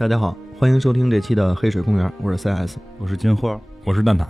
大家好，欢迎收听这期的黑水公园，我是 CS，我是金花，我是蛋挞。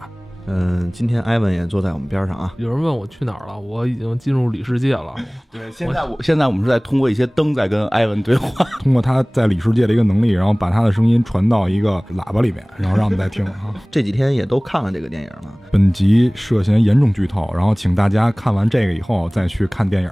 嗯，今天艾文也坐在我们边上啊。有人问我去哪儿了，我已经进入里世界了。对，现在我现在我们是在通过一些灯在跟艾文对话，通过他在里世界的一个能力，然后把他的声音传到一个喇叭里面，然后让我们再听啊。这几天也都看了这个电影了。本集涉嫌严重剧透，然后请大家看完这个以后再去看电影。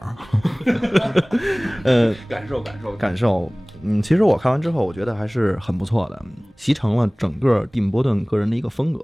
呃，感受感受感受。嗯，其实我看完之后，我觉得还是很不错的，集成了整个蒂姆·波顿个人的一个风格。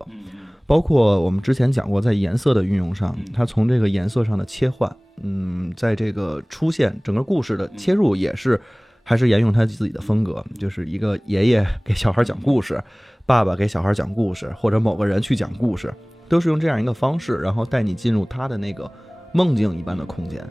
包括我们之前讲过，在颜色的运用上，它从这个颜色上的切换，嗯，在这个出现整个故事的切入也是，还是沿用他自己的风格，就是一个爷爷给小孩讲故事，爸爸给小孩讲故事，或者某个人去讲故事，都是用这样一个方式，然后带你进入他的那个梦境一般的空间。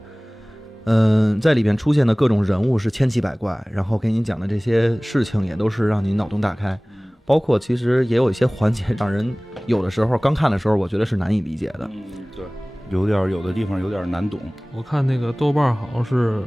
嗯，在里边出现的各种人物是千奇百怪，然后给你讲的这些事情也都是让你脑洞大开。包括其实也有一些环节 让人有的时候刚看的时候，我觉得是难以理解的。嗯，对，有点有的地方有点难懂。我看那个豆瓣好像是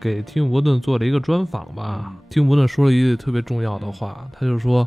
给蒂姆·伯顿做了一个专访吧，蒂姆·伯顿说了一句特别重要的话，他就说：“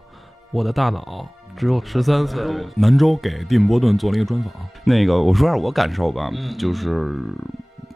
我的大脑只有十三岁。”南州给蒂姆·伯顿做了一个专访。那个我说下我感受吧，就是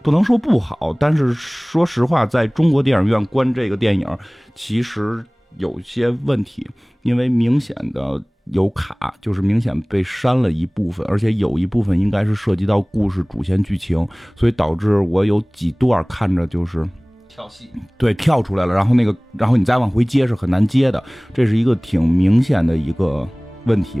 不能说不好，但是说实话，在中国电影院观这个电影，其实有些问题。因为明显的有卡，就是明显被删了一部分，而且有一部分应该是涉及到故事主线剧情，所以导致我有几段看着就是跳戏，对，跳出来了，然后那个，然后你再往回接是很难接的，这是一个挺明显的一个问题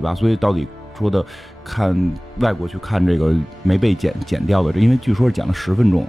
吧。所以到底说的看外国去看这个没被剪剪掉的，这因为据说是剪了十分钟，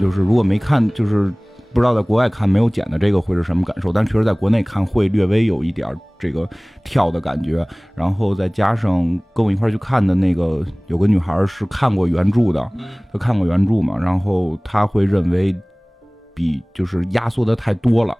就是如果没看就是。不知道在国外看没有剪的这个会是什么感受，但确实在国内看会略微有一点这个跳的感觉，然后再加上跟我一块去看的那个有个女孩是看过原著的，她看过原著嘛，然后她会认为比就是压缩的太多了，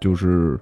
就是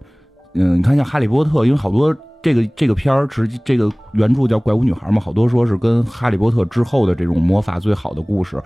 嗯，你看像哈利波特，因为好多这个这个片儿实际这个原著叫怪物女孩嘛，好多说是跟哈利波特之后的这种魔法最好的故事。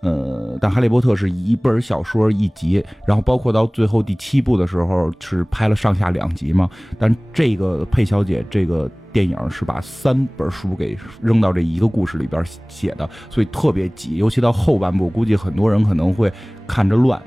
呃，但《哈利波特》是一本小说一集，然后包括到最后第七部的时候是拍了上下两集嘛。但这个佩小姐这个电影是把三本书给扔到这一个故事里边写的，所以特别挤。尤其到后半部，估计很多人可能会看着乱。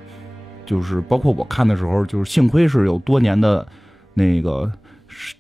就是包括我看的时候，就是幸亏是有多年的那个。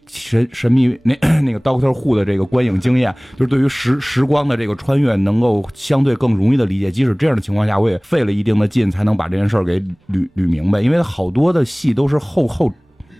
神神秘那 那个 Doctor Who 的这个观影经验，就是对于时时光的这个穿越，能够相对更容易的理解。即使这样的情况下，我也费了一定的劲，才能把这件事儿给捋捋明白。因为好多的戏都是后后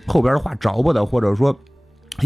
后边的话着吧的，或者说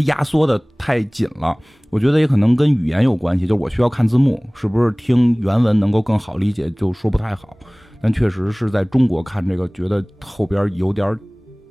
压缩的太紧了。我觉得也可能跟语言有关系，就我需要看字幕，是不是听原文能够更好理解？就说不太好。但确实是在中国看这个，觉得后边有点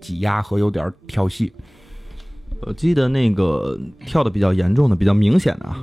挤压和有点跳戏。我记得那个跳的比较严重的、比较明显的啊，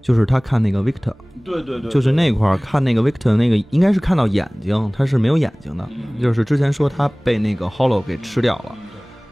就是他看那个 Victor，对对对，就是那块儿看那个 Victor 那个，应该是看到眼睛，他是没有眼睛的，就是之前说他被那个 Hollow 给吃掉了，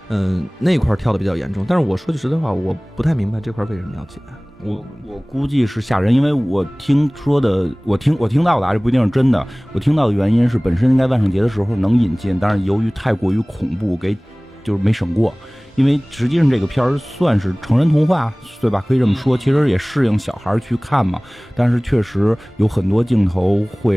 嗯，那块儿跳的比较严重。但是我说句实在话，我不太明白这块为什么要剪。我我估计是吓人，因为我听说的，我听我听到的啊，这不一定是真的。我听到的原因是，本身应该万圣节的时候能引进，但是由于太过于恐怖，给就是没审过。因为实际上这个片儿算是成人童话，对吧？可以这么说，其实也适应小孩去看嘛。但是确实有很多镜头会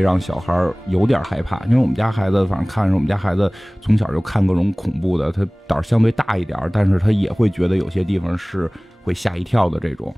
让小孩有点害怕。因为我们家孩子，反正看着我们家孩子从小就看各种恐怖的，他胆儿相对大一点，但是他也会觉得有些地方是会吓一跳的这种。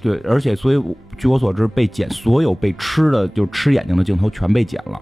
对，而且所以据我所知，被剪所有被吃的就吃眼睛的镜头全被剪了。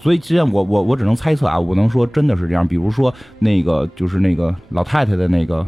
所以，实际上我我我只能猜测啊，我能说真的是这样。比如说那个就是那个老太太的那个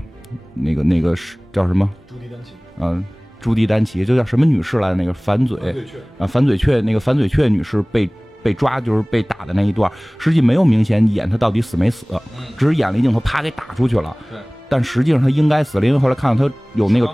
那个那个是叫什么？朱迪丹奇。嗯，朱迪丹奇就叫什么女士来的那个反嘴啊，反嘴雀那个反嘴雀女士被被抓就是被打的那一段，实际没有明显演她到底死没死，只是演了一镜头，啪给打出去了。对。但实际上他应该死了，因为后来看到他有那个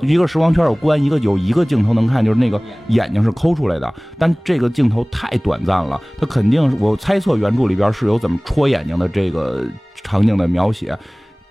一个时光圈有关，一个有一个镜头能看，就是那个眼睛是抠出来的。但这个镜头太短暂了，他肯定我猜测原著里边是有怎么戳眼睛的这个场景的描写。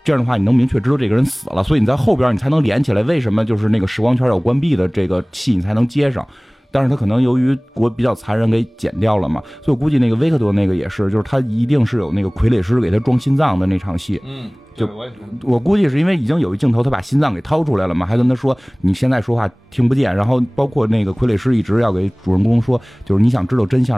这样的话，你能明确知道这个人死了，所以你在后边你才能连起来。为什么就是那个时光圈要关闭的这个戏你才能接上？但是他可能由于国比较残忍给剪掉了嘛，所以我估计那个维克多那个也是，就是他一定是有那个傀儡师给他装心脏的那场戏。嗯，就我我估计是因为已经有一镜头他把心脏给掏出来了嘛，还跟他说你现在说话听不见，然后包括那个傀儡师一直要给主人公说，就是你想知道真相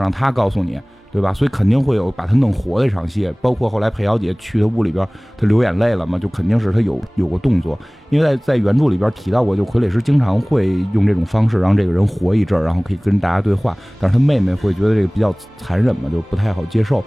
让他告诉你。对吧？所以肯定会有把他弄活的一场戏，包括后来裴小姐去他屋里边，他流眼泪了嘛，就肯定是他有有过动作，因为在在原著里边提到过，就傀儡师经常会用这种方式让这个人活一阵儿，然后可以跟大家对话，但是他妹妹会觉得这个比较残忍嘛，就不太好接受，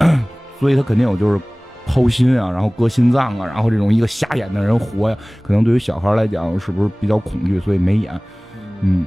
所以他肯定有就是剖心啊，然后割心脏啊，然后这种一个瞎眼的人活呀，可能对于小孩来讲是不是比较恐惧，所以没演，嗯。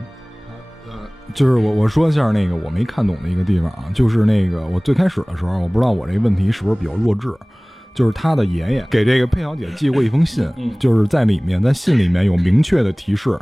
呃就是我我说一下那个我没看懂的一个地方啊，就是那个我最开始的时候，我不知道我这个问题是不是比较弱智，就是他的爷爷给这个佩小姐寄过一封信，就是在里面在信里面有明确的提示，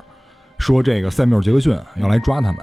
说这个塞缪尔杰克逊要来抓他们，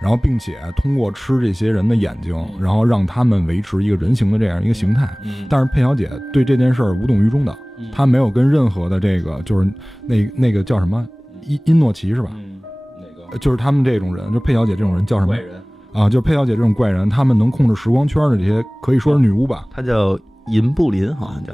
然后并且通过吃这些人的眼睛，然后让他们维持一个人形的这样一个形态，但是佩小姐对这件事儿无动于衷的，她没有跟任何的这个就是那那个叫什么伊伊诺奇是吧？就是他们这种人，就佩小姐这种人叫什么？怪人啊，就是佩小姐这种怪人，他们能控制时光圈的这些，可以说是女巫吧？她叫银布林，好像叫。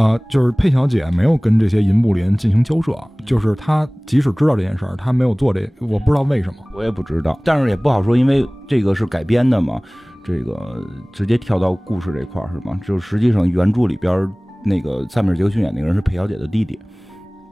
啊，就是佩小姐没有跟这些银布林进行交涉，就是她即使知道这件事儿，她没有做这，我不知道为什么。我也不知道，但是也不好说，因为这个是改编的嘛，这个直接跳到故事这块儿是吗？就实际上原著里边那个萨米尔·杰克逊演那个人是佩小姐的弟弟，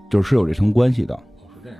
就是有这层关系的。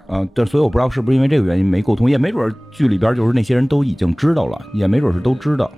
嗯，对，所以我不知道是不是因为这个原因没沟通，也没准剧里边就是那些人都已经知道了，也没准是都知道。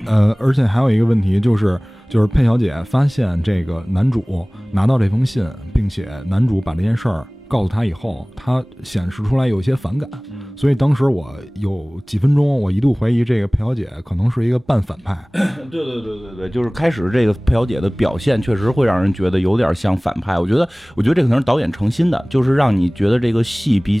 呃，而且还有一个问题就是，就是佩小姐发现这个男主拿到这封信，并且男主把这件事儿。告诉她以后，她显示出来有些反感，所以当时我有几分钟，我一度怀疑这个佩小姐可能是一个半反派。对对对对对，就是开始这个佩小姐的表现确实会让人觉得有点像反派。我觉得，我觉得这可能是导演诚心的，就是让你觉得这个戏比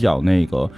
较那个。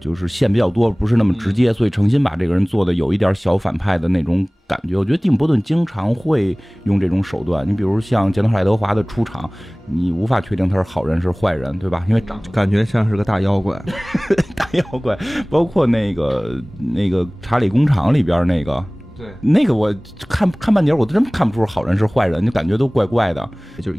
就是线比较多，不是那么直接，所以诚心把这个人做的有一点小反派的那种感觉。我觉得蒂姆·伯顿经常会用这种手段。你比如像杰诺·海德华的出场，你无法确定他是好人是坏人，对吧？因为长感觉像是个大妖怪，大妖怪。包括那个那个查理工厂里边那个，对，那个我看看半截，我都真看不出好人是坏人，就感觉都怪怪的。就是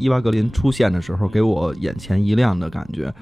伊娃格林出现的时候，给我眼前一亮的感觉。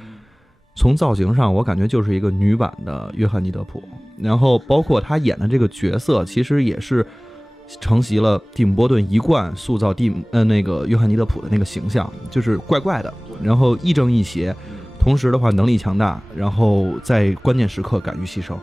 从造型上，我感觉就是一个女版的约翰尼德普，然后包括她演的这个角色，其实也是承袭了蒂姆·波顿一贯塑造蒂姆呃那个约翰尼德普的那个形象，就是怪怪的，然后亦正亦邪，同时的话能力强大，然后在关键时刻敢于牺牲，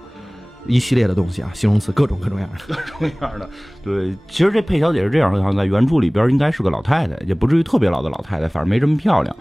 一系列的东西啊，形容词各种各种样的，各种样的。对，其实这佩小姐是这样，好像在原著里边应该是个老太太，也不至于特别老的老太太，反正没这么漂亮。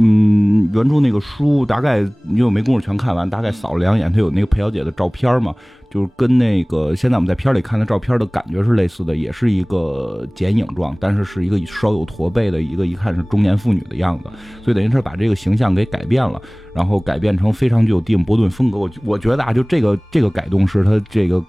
嗯，原著那个书大概因为我没工夫全看完，大概扫了两眼，它有那个裴小姐的照片嘛，就是跟那个现在我们在片里看的照片的感觉是类似的，也是一个剪影状，但是是一个稍有驼背的一个，一看是中年妇女的样子，所以等于是把这个形象给改变了，然后改变成非常具有蒂姆·伯顿风格。我我觉得啊，就这个这个改动是他这个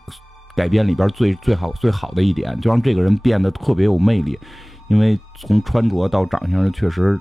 改编里边最最好最好的一点，就让这个人变得特别有魅力，因为从穿着到长相确实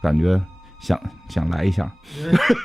感觉。想想来一下，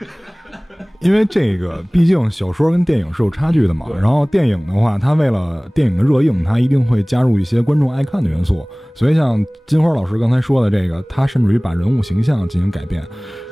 因为这个毕竟小说跟电影是有差距的嘛。然后电影的话，它为了电影的热映，它一定会加入一些观众爱看的元素。所以像金花老师刚才说的这个，他甚至于把人物形象进行改变，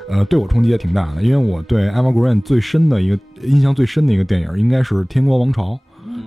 呃，对我冲击也挺大的。因为我对 Eva Green 最深的一个印象最深的一个电影，应该是《天国王朝》。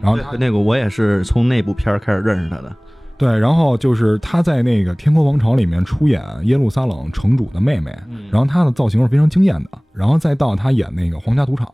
然后那个我也是从那部片儿开始认识他的。对，然后就是他在那个《天国王朝》里面出演耶路撒冷城主的妹妹，然后他的造型是非常惊艳的。然后再到他演那个皇家赌场，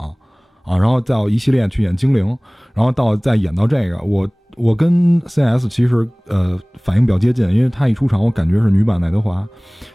啊，然后到一系列去演精灵，然后到再演到这个，我我跟 CS 其实呃反应比较接近，因为他一出场，我感觉是女版爱德华，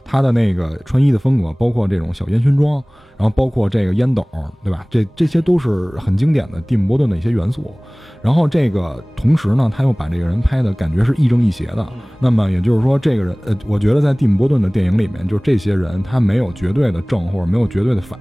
他的那个穿衣的风格，包括这种小烟熏妆，然后包括这个烟斗，对吧？这这些都是很经典的蒂姆·波顿的一些元素。然后这个同时呢，他又把这个人拍的感觉是亦正亦邪的。那么也就是说，这个人呃，我觉得在蒂姆·波顿的电影里面，就这些人他没有绝对的正或者没有绝对的反，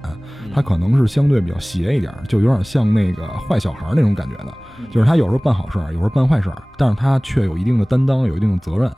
他可能是相对比较邪一点，就有点像那个坏小孩那种感觉的。就是他有时候办好事儿，有时候办坏事儿，但是他却有一定的担当，有一定的责任啊。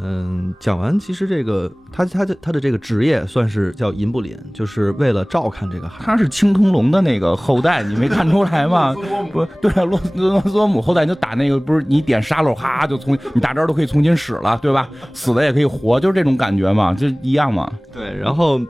嗯，讲完，其实这个他他的他的这个职业算是叫银布林，就是为了照看这个孩子。他是青铜龙的那个后代，你没看出来吗？不对，罗罗斯多姆后代就打那个，不是你点沙漏，哈就从你大招都可以重新使了，对吧？死的也可以活，就是这种感觉嘛，就一样嘛。对，然后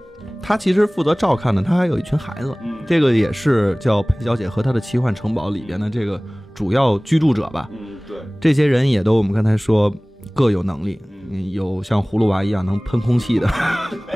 他其实负责照看的，他还有一群孩子，这个也是叫佩小姐和她的奇幻城堡里边的这个主要居住者吧。嗯，对，这些人也都我们刚才说各有能力。嗯有像葫芦娃一样能喷空气的，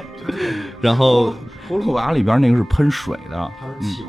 然后葫芦娃里边那个是喷水的，它是气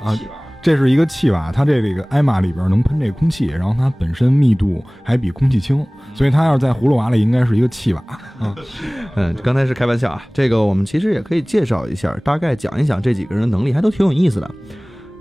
娃，啊，这是一个气娃，它这个艾玛里边能喷这空气，然后它本身密度还比空气轻，所以它要是在葫芦娃里应该是一个气娃。嗯，刚才是开玩笑啊，这个我们其实也可以介绍一下，大概讲一讲这几个人能力，还都挺有意思的。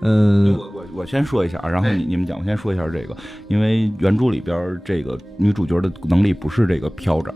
嗯，我我我先说一下，然后你你们讲，我先说一下这个，因为原著里边这个女主角的能力不是这个飘着，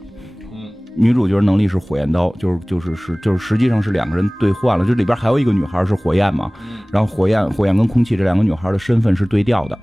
嗯，女主角能力是火焰刀，就是就是是就是实际上是两个人兑换了，就里边还有一个女孩是火焰嘛，然后火焰火焰跟空气这两个女孩的身份是对调的，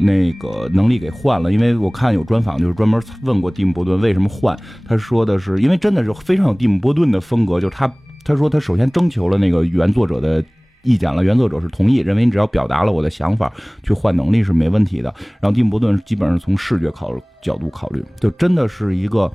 那个能力给换了，因为我看有专访就是专门问过蒂姆·伯顿为什么换，他说的是因为真的是非常有蒂姆·伯顿的风格，就是他他说他首先征求了那个原作者的。意见了，原作者是同意，认为你只要表达了我的想法，去换能力是没问题的。然后蒂姆·伯顿基本上从视觉考角度考虑，就真的是一个，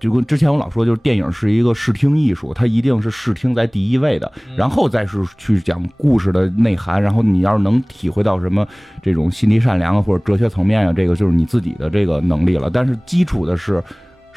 就跟之前我老说，就是电影是一个视听艺术，它一定是视听在第一位的，然后再是去讲故事的内涵。然后你要是能体会到什么这种心地善良啊，或者哲学层面啊，这个就是你自己的这个能力了。但是基础的是。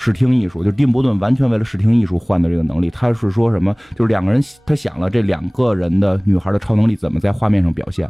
视听艺术，就是丁伯顿完全为了视听艺术换的这个能力。他是说什么？就是两个人，他想了这两个人的女孩的超能力怎么在画面上表现，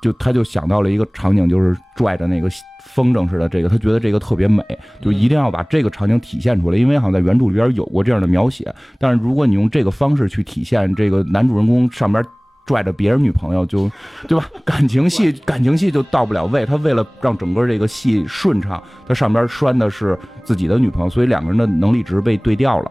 就他就想到了一个场景，就是拽着那个风筝似的，这个他觉得这个特别美，就一定要把这个场景体现出来。因为好像在原著里边有过这样的描写，但是如果你用这个方式去体现这个男主人公上边。拽着别人女朋友就，对吧？感情戏感情戏就到不了位。他为了让整个这个戏顺畅，他上边拴的是自己的女朋友，所以两个人的能力值被对调了。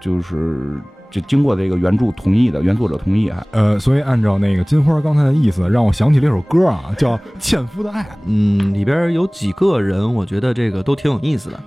就是就经过这个原著同意的，原作者同意啊。呃，所以按照那个金花刚才的意思，让我想起了一首歌啊，叫《纤夫的爱》。嗯，里边有几个人，我觉得这个都挺有意思的。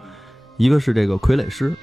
一个是这个傀儡师。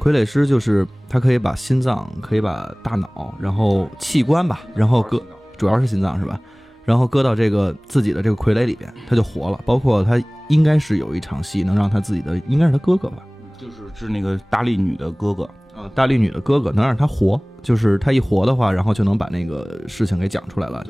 傀儡师就是他可以把心脏，可以把大脑，然后器官吧，然后搁，主要是心脏是吧？然后搁到这个自己的这个傀儡里边，他就活了。包括他应该是有一场戏能让他自己的，应该是他哥哥吧？就是是那个大力女的哥哥啊，大力女的哥哥能让他活，就是他一活的话，然后就能把那个事情给讲出来了。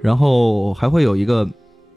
然后还会有一个，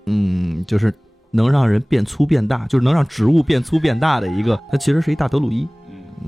嗯，就是能让人变粗变大，就是能让植物变粗变大的一个，他其实是一大德鲁伊。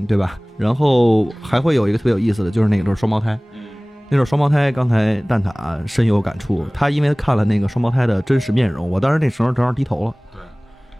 对吧？然后还会有一个特别有意思的，就是那个对双胞胎，那对双胞胎，刚才蛋挞深有感触。他因为看了那个双胞胎的真实面容，我当时那时候正好低头了。对。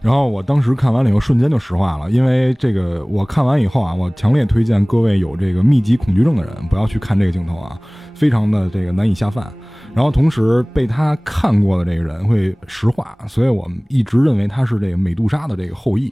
然后我当时看完了以后，瞬间就石化了，因为这个我看完以后啊，我强烈推荐各位有这个密集恐惧症的人不要去看这个镜头啊，非常的这个难以下饭。然后同时被他看过的这个人会石化，所以我们一直认为他是这个美杜莎的这个后裔。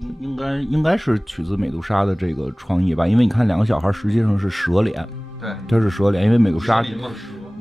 应应该应该是取自美杜莎的这个创意吧，因为你看两个小孩实际上是蛇脸，对，他是蛇脸，因为美杜莎，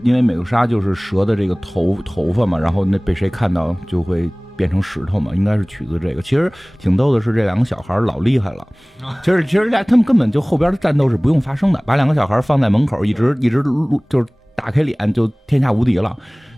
因为美杜莎就是蛇的这个头头发嘛，然后那被谁看到就会变成石头嘛，应该是取自这个。其实挺逗的是这两个小孩老厉害了，其实其实俩他们根本就后边的战斗是不用发生的，把两个小孩放在门口，一直一直录就是打开脸就天下无敌了。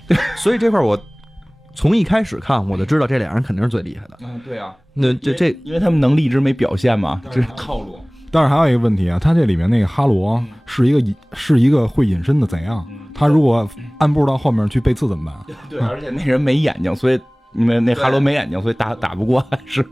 对，所以这块我。从一开始看，我就知道这俩人肯定是最厉害的。嗯，对啊，那这这，因为他们能力一直没表现嘛，这是套路。但是还有一个问题啊，他这里面那个哈罗是一个隐，是一个会隐身的怎样？他如果按步到后面去背刺怎么办？对，而且那人没眼睛，所以因为那哈罗没眼睛，所以打打不过。是，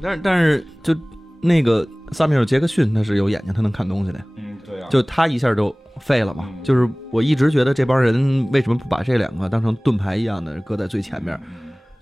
但是但是就那个萨米尔杰克逊他是有眼睛，他能看东西的。嗯，对啊，就他一下就。废了嘛？就是我一直觉得这帮人为什么不把这两个当成盾牌一样的搁在最前面？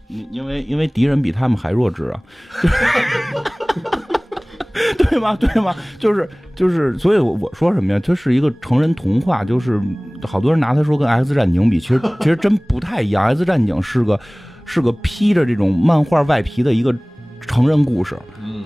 因因为因为敌人比他们还弱智啊，对吗？对吗？就是就是，所以我我说什么呀？这是一个成人童话，就是好多人拿它说跟《X 战警》比，其实其实真不太一样，《X 战警》是个是个披着这种漫画外皮的一个。成人故事，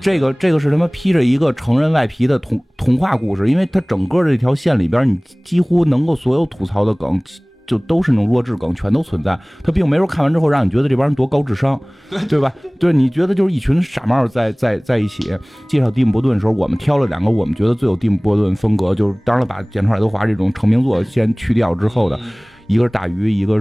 这个这个是他妈披着一个成人外皮的童童话故事，因为它整个这条线里边，你几乎能够所有吐槽的梗，就都是那种弱智梗，全都存在。他并没有看完之后让你觉得这帮人多高智商，对对吧？对，你觉得就是一群傻帽在在在一起介绍蒂姆·伯顿的时候，我们挑了两个我们觉得最有蒂姆·伯顿风格，就是当然了，把《剪出爱德华》这种成名作先去掉之后的。一个是大鱼，一个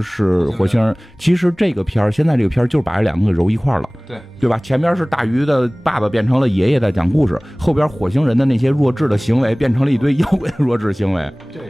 是火星人。其实这个片儿，现在这个片儿就是把这两个给揉一块儿了，对对吧？前边是大鱼的爸爸变成了爷爷在讲故事，后边火星人的那些弱智的行为变成了一堆妖怪的弱智行为。这个，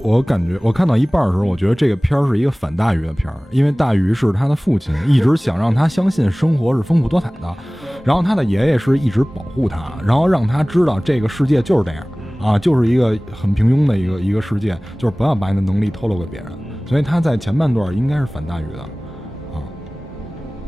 我感觉我看到一半的时候，我觉得这个片儿是一个反大鱼的片儿，因为大鱼是他的父亲，一直想让他相信生活是丰富多彩的，然后他的爷爷是一直保护他，然后让他知道这个世界就是这样。啊，就是一个很平庸的一个一个世界，就是不要把你的能力透露给别人。所以他在前半段应该是反大鱼的，啊，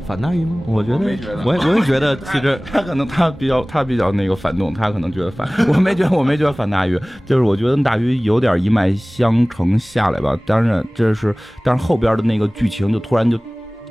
反大鱼吗？我觉得，我也我也觉得，其实他可能他比较他比较那个反动，他可能觉得反，我没觉得我没觉得反大鱼，就是我觉得大鱼有点一脉相承下来吧。当然这是，但是后边的那个剧情就突然就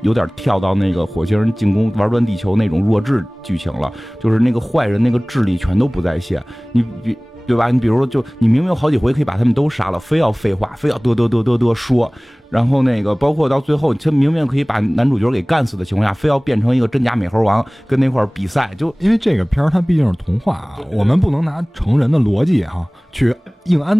有点跳到那个火星人进攻玩转地球那种弱智剧情了，就是那个坏人那个智力全都不在线，你比。对吧？你比如说，就你明明有好几回可以把他们都杀了，非要废话，非要嘚嘚嘚嘚嘚说，然后那个包括到最后，他明明可以把男主角给干死的情况下，非要变成一个真假美猴王跟那块比赛，就因为这个片儿它毕竟是童话啊，我们不能拿成人的逻辑哈去硬安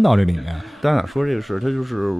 到这里面。咱俩说这个事，他就是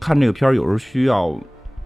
看这个片儿有时候需要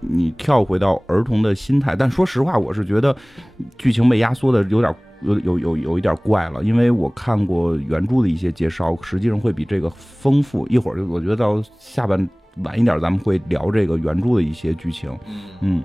你跳回到儿童的心态，但说实话，我是觉得剧情被压缩的有点。有有有有一点怪了，因为我看过原著的一些介绍，实际上会比这个丰富。一会儿就我觉得到下半晚一点，咱们会聊这个原著的一些剧情。嗯，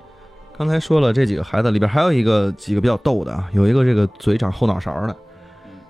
刚才说了这几个孩子里边还有一个几个比较逗的啊，有一个这个嘴长后脑勺的，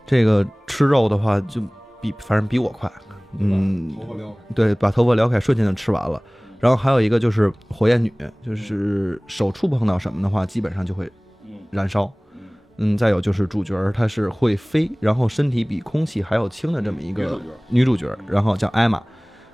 这个吃肉的话就比反正比我快，嗯，对，把头发撩开瞬间就吃完了。然后还有一个就是火焰女，就是手触碰到什么的话，基本上就会燃烧。嗯，再有就是主角，她是会飞，然后身体比空气还要轻的这么一个女主角，然后叫艾玛，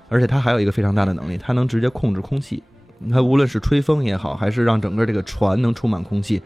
而且她还有一个非常大的能力，她能直接控制空气，她无论是吹风也好，还是让整个这个船能充满空气，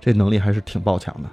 这能力还是挺爆强的。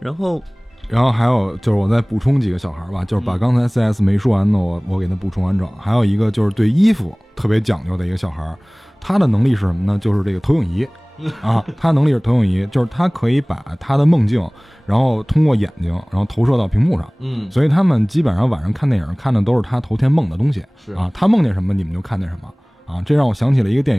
然后，然后还有就是我再补充几个小孩吧，就是把刚才 CS 没说完的，我我给他补充完整。还有一个就是对衣服特别讲究的一个小孩，他的能力是什么呢？就是这个投影仪。啊，他能力是投影仪，就是他可以把他的梦境，然后通过眼睛，然后投射到屏幕上。嗯，所以他们基本上晚上看电影看的都是他头天梦的东西。是啊，他梦见什么你们就看见什么。啊，这让我想起了一个电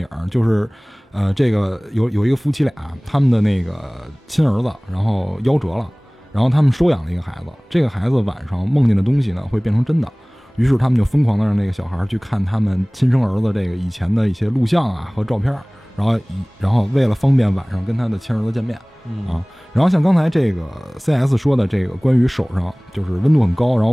影，就是，呃，这个有有一个夫妻俩，他们的那个亲儿子，然后夭折了，然后他们收养了一个孩子，这个孩子晚上梦见的东西呢会变成真的，于是他们就疯狂的让那个小孩去看他们亲生儿子这个以前的一些录像啊和照片。然后，然后为了方便晚上跟他的亲儿子见面，啊，然后像刚才这个 C S 说的这个关于手上就是温度很高，然后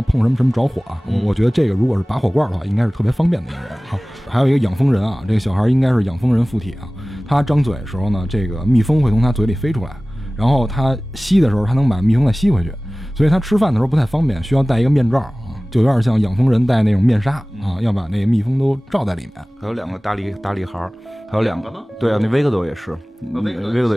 碰什么什么着火啊，我我觉得这个如果是拔火罐的话，应该是特别方便的一个人。好，还有一个养蜂人啊，这个小孩应该是养蜂人附体啊，他张嘴的时候呢，这个蜜蜂会从他嘴里飞出来，然后他吸的时候，他能把蜜蜂再吸回去，所以他吃饭的时候不太方便，需要戴一个面罩。就有点像养蜂人戴那种面纱啊，要把那个蜜蜂都罩在里面。还有两个大力大力孩儿，还有两个呢，对啊，那维克多也是，维克多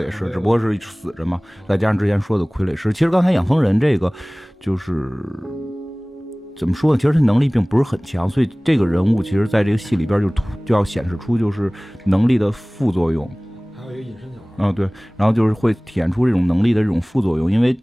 也是，只不过是死着嘛。再加上之前说的傀儡师，其实刚才养蜂人这个就是怎么说呢？其实他能力并不是很强，所以这个人物其实在这个戏里边就就要显示出就是能力的副作用。还有一个隐身小孩啊，对，然后就是会体现出这种能力的这种副作用，因为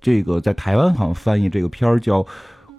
这个在台湾好像翻译这个片儿叫。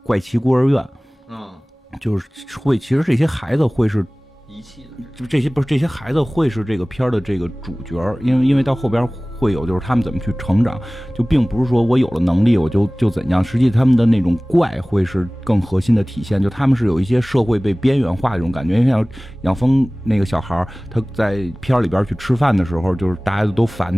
怪奇孤儿院，嗯，就是会，其实这些孩子会是。遗弃的，就这些不是这些孩子会是这个片儿的这个主角，因为因为到后边会有就是他们怎么去成长，就并不是说我有了能力我就就怎样，实际他们的那种怪会是更核心的体现，就他们是有一些社会被边缘化这种感觉。因为像养蜂那个小孩儿他在片儿里边去吃饭的时候，就是大家都烦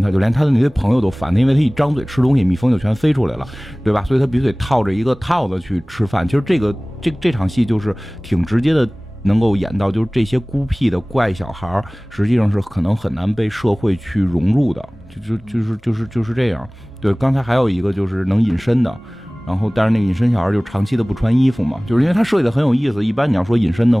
他，就连他的那些朋友都烦他，因为他一张嘴吃东西，蜜蜂就全飞出来了，对吧？所以他必须得套着一个套子去吃饭。其实这个这这场戏就是挺直接的。能够演到就是这些孤僻的怪小孩儿，实际上是可能很难被社会去融入的，就就就是就是就是这样。对，刚才还有一个就是能隐身的，然后但是那个隐身小孩就长期的不穿衣服嘛，就是因为他设计的很有意思。一般你要说隐身的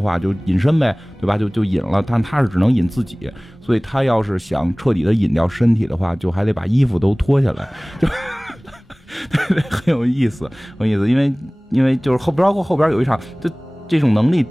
话，就隐身呗，对吧？就就隐了，但他是只能隐自己，所以他要是想彻底的隐掉身体的话，就还得把衣服都脱下来，就 很有意思，很有意思。因为因为就是后包括后边有一场，这这种能力。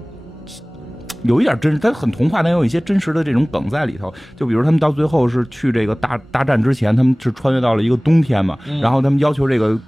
有一点真实，它很童话，但有一些真实的这种梗在里头。就比如他们到最后是去这个大大战之前，他们是穿越到了一个冬天嘛，然后他们要求这个。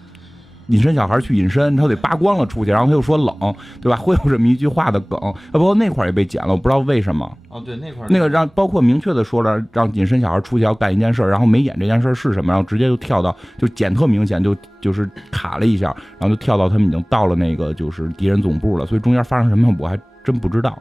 隐身小孩去隐身，他得扒光了出去，然后他又说冷，对吧？会有这么一句话的梗，啊，不过那块儿也被剪了，我不知道为什么。哦，对，那块儿那个让包括明确的说了，让隐身小孩出去要干一件事，然后没演这件事是什么，然后直接就跳到就剪特明显，就就是卡了一下，然后就跳到他们已经到了那个就是敌人总部了，所以中间发生什么我还真不知道。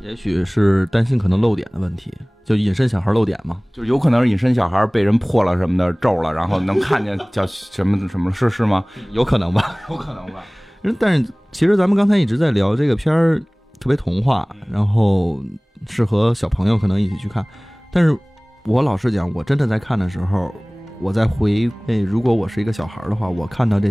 也许是担心可能漏点的问题，就隐身小孩漏点嘛，就有可能是隐身小孩被人破了什么的咒了，然后能看见叫什么什么是是吗？有可能吧，有可能吧。但是其实咱们刚才一直在聊这个片儿特别童话，然后适合小朋友可能一起去看。但是我老实讲，我真的在看的时候，我在回味，如果我是一个小孩的话，我看到这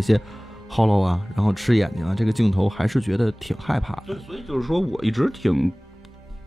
些 hollow 啊，然后吃眼睛啊，这个镜头还是觉得挺害怕的。所以就是说我一直挺。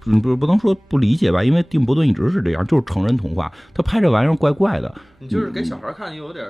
嗯，不不能说不理解吧，因为蒂姆·伯顿一直是这样，就是成人童话，他拍这玩意儿怪怪的。你就是给小孩看，又有点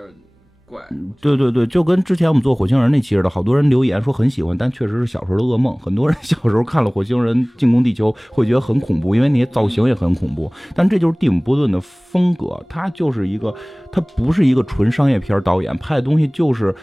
怪。对对对，就跟之前我们做火星人那期似的，好多人留言说很喜欢，但确实是小时候的噩梦。很多人 小时候看了火星人进攻地球，会觉得很恐怖，因为那些造型也很恐怖。但这就是蒂姆·伯顿的风格，他就是一个，他不是一个纯商业片导演，拍的东西就是。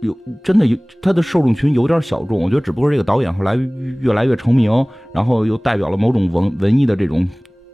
有真的有他的受众群有点小众，我觉得只不过这个导演后来越来越成名，然后又代表了某种文文艺的这种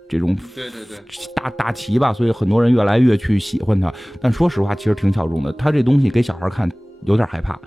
这种对对对大大旗吧，所以很多人越来越去喜欢他。但说实话，其实挺小众的。他这东西给小孩看有点害怕。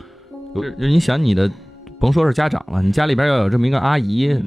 就你想你的。甭说是家长了，你家里边要有这么一个阿姨，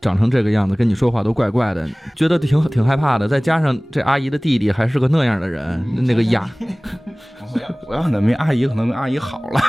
长成这个样子，跟你说话都怪怪的，觉得挺挺害怕的。再加上这阿姨的弟弟还是个那样的人，那个哑。我要那没阿姨，可能阿姨好了。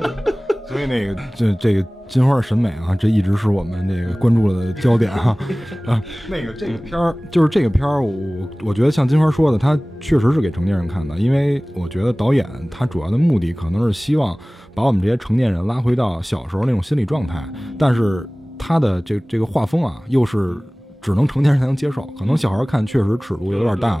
所以那个这这个金花的审美啊，这一直是我们这个关注的焦点啊 啊。那个这个片儿就是这个片儿，我我觉得像金花说的，它确实是给成年人看的，因为我觉得导演他主要的目的可能是希望。把我们这些成年人拉回到小时候那种心理状态，但是他的这这个画风啊，又是只能成年人才能接受，可能小孩看确实尺度有点大。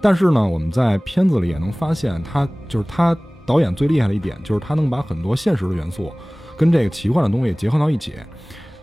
但是呢，我们在片子里也能发现，他就是他导演最厉害的一点，就是他能把很多现实的元素跟这个奇幻的东西结合到一起。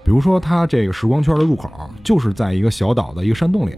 比如说，他这个时光圈的入口就是在一个小岛的一个山洞里，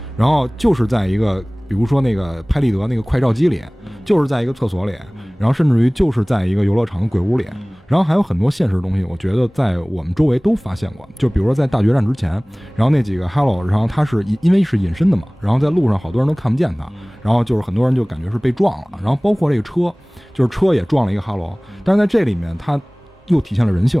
然后就是在一个比如说那个拍立得那个快照机里，就是在一个厕所里。然后甚至于就是在一个游乐场的鬼屋里，然后还有很多现实的东西，我觉得在我们周围都发现过。就比如说在大决战之前，然后那几个 Hello，然后他是因因为是隐身的嘛，然后在路上好多人都看不见他，然后就是很多人就感觉是被撞了。然后包括这个车，就是车也撞了一个 Hello，但是在这里面他又体现了人性，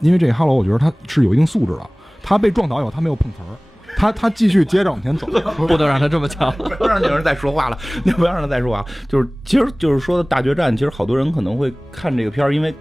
因为这个 Hello 我觉得他是有一定素质的，他被撞倒以后他没有碰瓷儿。他他继续接着往前走，不能让他这么强，不让有人再说话了，你不要让他再说话。就是，其实就是说的大决战，其实好多人可能会看这个片儿，因为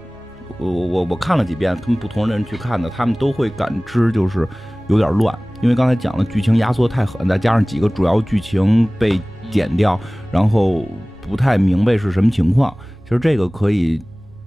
我我我我看了几遍，他们不同的人去看的，他们都会感知就是有点乱，因为刚才讲了剧情压缩太狠，再加上几个主要剧情被剪掉，然后不太明白是什么情况。其实这个可以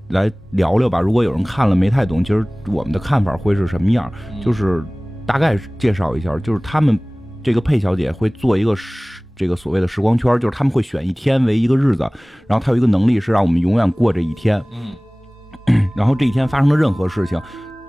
来聊聊吧。如果有人看了没太懂，其实我们的看法会是什么样？就是。大概介绍一下，就是他们这个佩小姐会做一个时这个所谓的时光圈，就是他们会选一天为一个日子，然后她有一个能力是让我们永远过这一天。嗯，然后这一天发生的任何事情，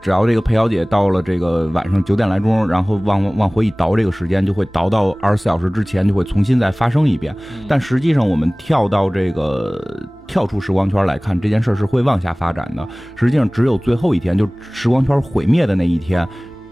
只要这个佩小姐到了这个晚上九点来钟，然后往往回一倒这个时间，就会倒到二十四小时之前，就会重新再发生一遍。但实际上，我们跳到这个跳出时光圈来看，这件事是会往下发展的。实际上，只有最后一天，就时光圈毁灭的那一天。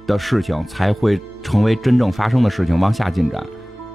的事情才会成为真正发生的事情，往下进展，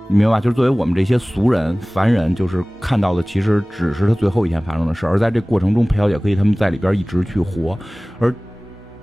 你明白吧？就是作为我们这些俗人、凡人，就是看到的，其实只是他最后一天发生的事，而在这过程中，裴小姐可以他们在里边一直去活。而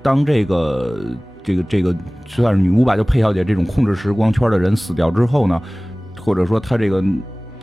当这个、这个、这个算是女巫吧，就裴小姐这种控制时光圈的人死掉之后呢，或者说他这个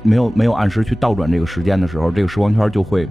没有没有按时去倒转这个时间的时候，这个时光圈就会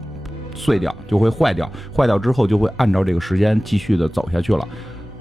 碎掉，就会坏掉。坏掉之后，就会按照这个时间继续的走下去了。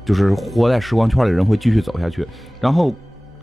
就是活在时光圈里的人会继续走下去，然后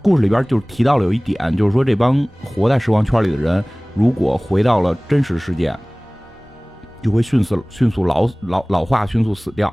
故事里边就提到了有一点，就是说这帮活在时光圈里的人，如果回到了真实世界，就会迅速迅速老老老化，迅速死掉。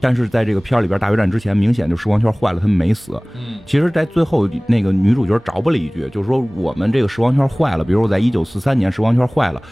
但是在这个片里边大决战之前，明显就时光圈坏了，他们没死。嗯，其实，在最后那个女主角找补了一句，就是说我们这个时光圈坏了，比如我在一九四三年时光圈坏了，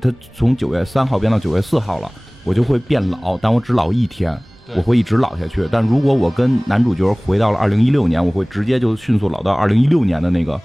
它从九月三号变到九月四号了，我就会变老，但我只老一天。我会一直老下去。但如果我跟男主角回到了二零一六年，我会直接就迅速老到二零一六年的那个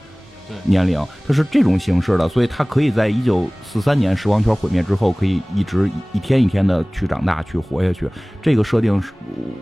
年龄。它是这种形式的，所以它可以在一九四三年时光圈毁灭之后，可以一直一天一天的去长大，去活下去。这个设定是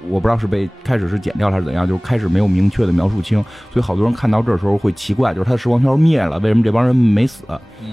我不知道是被开始是剪掉还是怎样，就是开始没有明确的描述清，所以好多人看到这时候会奇怪，就是他的时光圈灭了，为什么这帮人没死，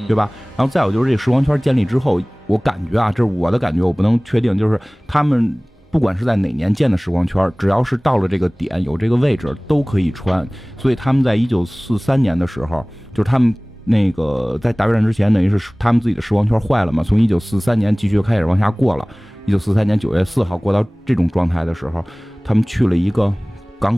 对吧？然后再有就是这个时光圈建立之后。我感觉啊，这是我的感觉，我不能确定。就是他们不管是在哪年建的时光圈，只要是到了这个点有这个位置，都可以穿。所以他们在一九四三年的时候，就是他们那个在大决战之前，等于是他们自己的时光圈坏了嘛。从一九四三年继续开始往下过了，一九四三年九月四号过到这种状态的时候，他们去了一个港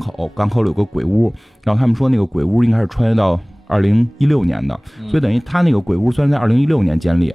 口，港口里有个鬼屋，然后他们说那个鬼屋应该是穿越到二零一六年的，所以等于他那个鬼屋虽然在二零一六年建立。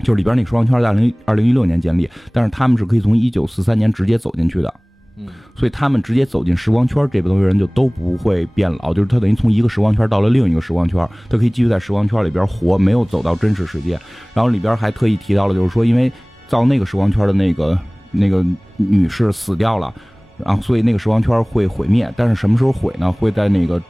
就是里边那个时光圈在二零二零一六年建立，但是他们是可以从一九四三年直接走进去的，嗯，所以他们直接走进时光圈，这部分人就都不会变老，就是他等于从一个时光圈到了另一个时光圈，他可以继续在时光圈里边活，没有走到真实世界。然后里边还特意提到了，就是说因为造那个时光圈的那个那个女士死掉了，然后所以那个时光圈会毁灭，但是什么时候毁呢？会在那个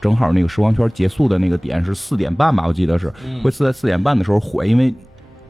正好那个时光圈结束的那个点是四点半吧，我记得是会是在四点半的时候毁，因为。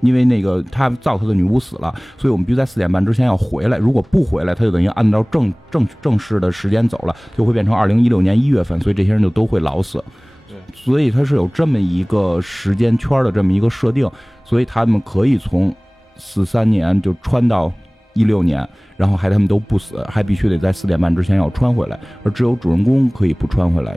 因为那个他造他的女巫死了，所以我们必须在四点半之前要回来。如果不回来，他就等于按照正正正式的时间走了，就会变成二零一六年一月份，所以这些人就都会老死。对，所以他是有这么一个时间圈的这么一个设定，所以他们可以从四三年就穿到一六年，然后还他们都不死，还必须得在四点半之前要穿回来，而只有主人公可以不穿回来，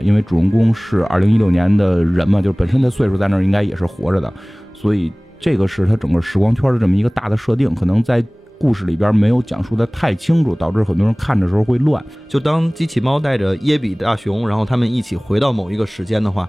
因为主人公是二零一六年的人嘛，就是本身的岁数在那儿应该也是活着的，所以。这个是他整个时光圈的这么一个大的设定，可能在故事里边没有讲述的太清楚，导致很多人看的时候会乱。就当机器猫带着耶比大熊，然后他们一起回到某一个时间的话。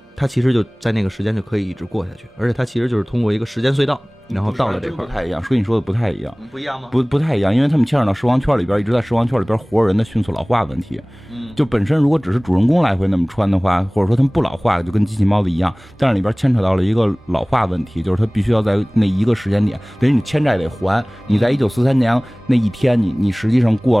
它其实就在那个时间就可以一直过下去，而且它其实就是通过一个时间隧道，然后到了这块不太一样。所以你说的不太一样，不一样吗？不不太一样，因为他们牵扯到时光圈里边，一直在时光圈里边活人的迅速老化问题。嗯，就本身如果只是主人公来回那么穿的话，或者说他们不老化，就跟机器猫的一样，但是里边牵扯到了一个老化问题，就是他必须要在那一个时间点，等于你欠债得还。你在一九四三年那一天，你你实际上过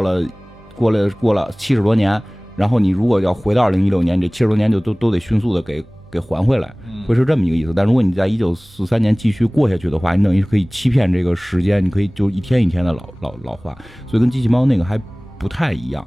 了过了过了七十多年，然后你如果要回到二零一六年，这七十多年就都都得迅速的给。给还回来，会是这么一个意思。但如果你在一九四三年继续过下去的话，你等于是可以欺骗这个时间，你可以就一天一天的老老老化，所以跟机器猫那个还不太一样。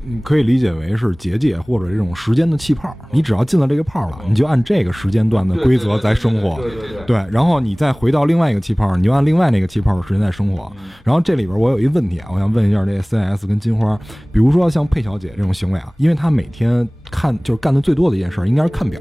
你可以理解为是结界或者这种时间的气泡，你只要进了这个泡了，你就按这个时间段的规则在生活。对对对。对，然后你再回到另外一个气泡，你就按另外那个气泡的时间在生活。然后这里边我有一问题啊，我想问一下这个 CS 跟金花，比如说像佩小姐这种行为啊，因为她每天看就是干的最多的一件事应该是看表，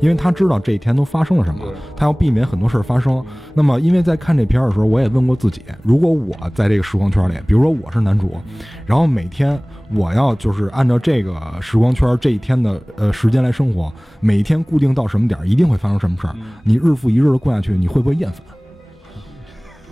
因为她知道这一天都发生了什么，她要避免很多事儿发生。那么因为在看这片儿的时候，我也问过自己，如果我在这个时光圈里，比如说我是男主，然后每天。我要就是按照这个时光圈这一天的呃时间来生活，每天固定到什么点儿，一定会发生什么事儿。你日复一日的过下去，你会不会厌烦？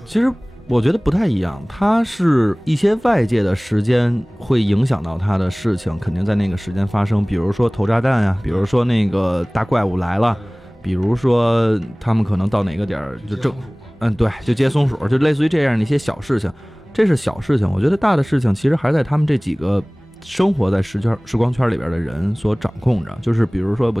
其实我觉得不太一样，它是一些外界的时间会影响到它的事情，肯定在那个时间发生。比如说投炸弹呀，比如说那个大怪物来了，比如说他们可能到哪个点儿就正，嗯，对，就接松鼠，就类似于这样的一些小事情。这是小事情，我觉得大的事情其实还在他们这几个生活在时圈时光圈里边的人所掌控着。就是比如说，我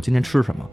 今天吃什么，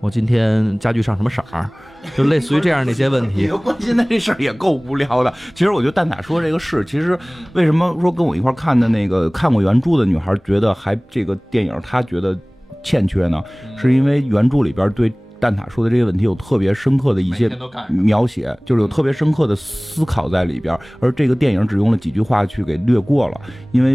我今天家具上什么色儿，就类似于这样的一些问题。关心的这事儿也够无聊的。其实我觉得蛋塔说这个是，其实为什么说跟我一块看的那个看过原著的女孩觉得还这个电影她觉得欠缺呢？是因为原著里边对。蛋塔说的这些问题有特别深刻的一些描写，就是有特别深刻的思考在里边，而这个电影只用了几句话去给略过了。因为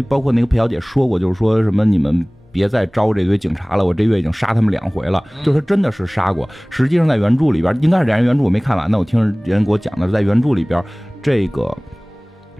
包括那个佩小姐说过，就是说什么你们别再招这堆警察了，我这月已经杀他们两回了，就是他真的是杀过。实际上在原著里边，应该是这人，原著我没看完呢，我听人给我讲的是，在原著里边，这个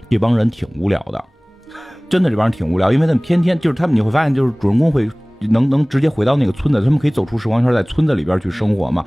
这帮人挺无聊的，真的这帮人挺无聊，因为他们天天就是他们，你会发现就是主人公会。能能直接回到那个村子，他们可以走出时光圈，在村子里边去生活嘛？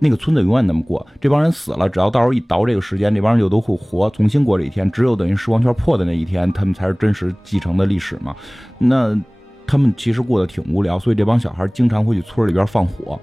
那个村子永远那么过，这帮人死了，只要到时候一倒这个时间，这帮人就都会活，重新过这一天。只有等于时光圈破的那一天，他们才是真实继承的历史嘛？那他们其实过得挺无聊，所以这帮小孩经常会去村里边放火，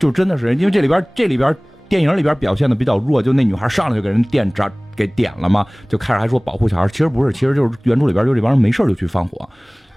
就真的是因为这里边这里边电影里边表现的比较弱，就那女孩上来就给人电着给点了嘛，就开始还说保护小孩，其实不是，其实就是原著里边就这帮人没事就去放火。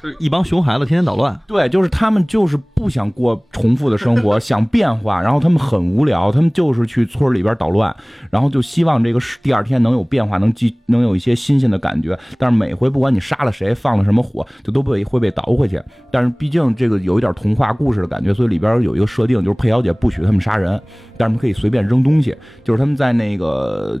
是一帮熊孩子天天捣乱，对，就是他们就是不想过重复的生活，想变化，然后他们很无聊，他们就是去村里边捣乱，然后就希望这个第二天能有变化，能继能有一些新鲜的感觉。但是每回不管你杀了谁，放了什么火，就都被会被倒回去。但是毕竟这个有一点童话故事的感觉，所以里边有一个设定，就是佩小姐不许他们杀人，但是他们可以随便扔东西。就是他们在那个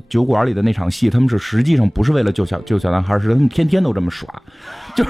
酒馆里的那场戏，他们是实际上不是为了救小救小男孩，是他们天天都这么耍，就。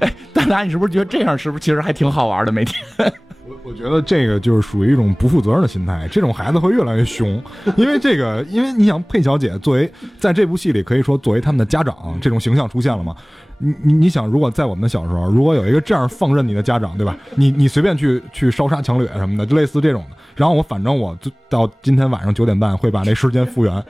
哎，大达，你是不是觉得这样是不是其实还挺好玩的？每天，我我觉得这个就是属于一种不负责任的心态。这种孩子会越来越凶，因为这个，因为你想，佩小姐作为在这部戏里可以说作为他们的家长这种形象出现了嘛。你你你想，如果在我们小时候，如果有一个这样放任你的家长，对吧？你你随便去去烧杀抢掠什么的，就类似这种的。然后我反正我就到今天晚上九点半会把这时间复原，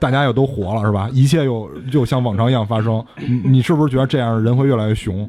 大家又都活了，是吧？一切又又像往常一样发生。你你是不是觉得这样人会越来越熊？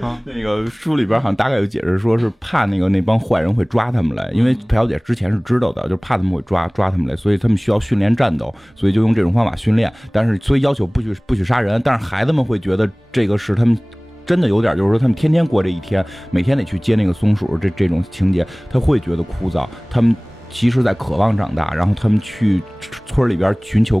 啊，那个书里边好像大概有解释，说是怕那个那帮坏人会抓他们来，因为裴小姐之前是知道的，就怕他们会抓抓他们来，所以他们需要训练战斗，所以就用这种方法训练。但是所以要求不许不许杀人，但是孩子们会觉得这个是他们真的有点，就是说他们天天过这一天，每天得去接那个松鼠，这这种情节他会觉得枯燥，他们。其实，在渴望长大，然后他们去村里边寻求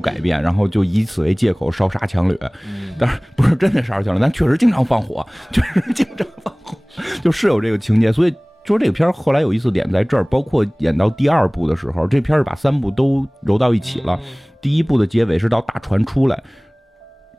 改变，然后就以此为借口烧杀抢掠。但是不是真的烧杀抢掠，但确实经常放火，确实经常放火，就是有这个情节。所以说这个片儿后来有意思点在这儿，包括演到第二部的时候，这片儿把三部都揉到一起了。第一部的结尾是到大船出来。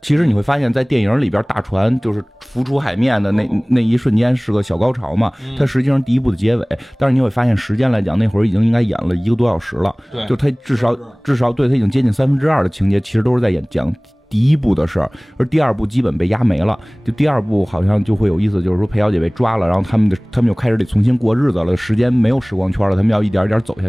其实你会发现，在电影里边，大船就是浮出海面的那那一瞬间是个小高潮嘛。它实际上第一部的结尾，但是你会发现时间来讲，那会儿已经应该演了一个多小时了。对，就它至少至少对它已经接近三分之二的情节，其实都是在演讲第一部的事儿，而第二部基本被压没了。就第二部好像就会有意思，就是说裴小姐被抓了，然后他们的他们就开始得重新过日子了，时间没有时光圈了，他们要一点一点走下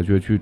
去，去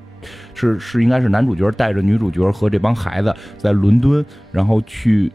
是是应该是男主角带着女主角和这帮孩子在伦敦，然后去。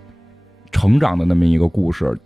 成长的那么一个故事，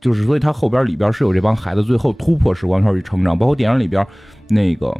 就是所以他后边里边是有这帮孩子最后突破时光圈去成长，包括电影里边那个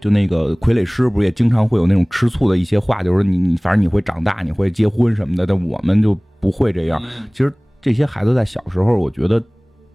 就那个傀儡师不是也经常会有那种吃醋的一些话，就是说你你反正你会长大，你会结婚什么的，但我们就不会这样。其实这些孩子在小时候，我觉得。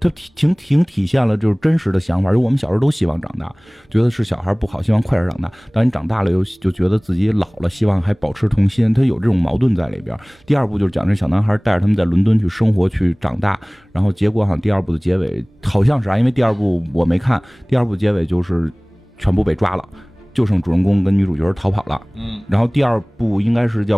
他挺挺体现了就是真实的想法，因为我们小时候都希望长大，觉得是小孩不好，希望快点长大。当你长大了又就觉得自己老了，希望还保持童心，他有这种矛盾在里边。第二部就是讲这小男孩带着他们在伦敦去生活去长大，然后结果好像第二部的结尾好像是啊，因为第二部我没看，第二部结尾就是全部被抓了，就剩主人公跟女主角逃跑了。嗯，然后第二部应该是叫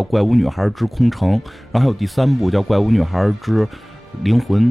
《怪物女孩之空城》，然后还有第三部叫《怪物女孩之灵魂》。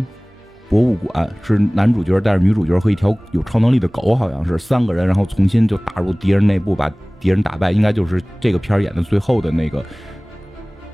博物馆是男主角带着女主角和一条有超能力的狗，好像是三个人，然后重新就打入敌人内部，把敌人打败。应该就是这个片儿演的最后的那个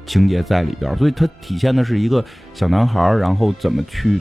情节在里边，所以它体现的是一个小男孩，然后怎么去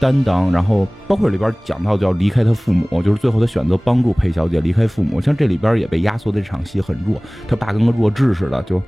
担当，然后包括里边讲到叫离开他父母，就是最后他选择帮助佩小姐离开父母。像这里边也被压缩的这场戏很弱，他爸跟个弱智似的，就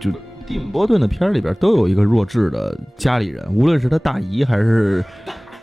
就。蒂姆·波顿的片儿里边都有一个弱智的家里人，无论是他大姨还是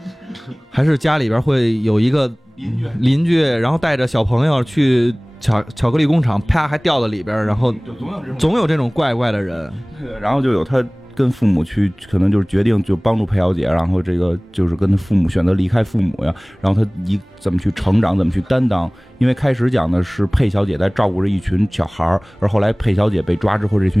还是家里边会有一个邻居，邻居，然后带着小朋友去巧巧克力工厂，啪还掉到里边，然后总有这种总有这种怪怪的人，然后就有他。跟父母去，可能就是决定就帮助佩小姐，然后这个就是跟他父母选择离开父母呀，然后他一怎么去成长，怎么去担当。因为开始讲的是佩小姐在照顾着一群小孩儿，而后来佩小姐被抓之后，这群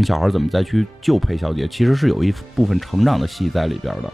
小孩怎么再去救佩小姐，其实是有一部分成长的戏在里边的。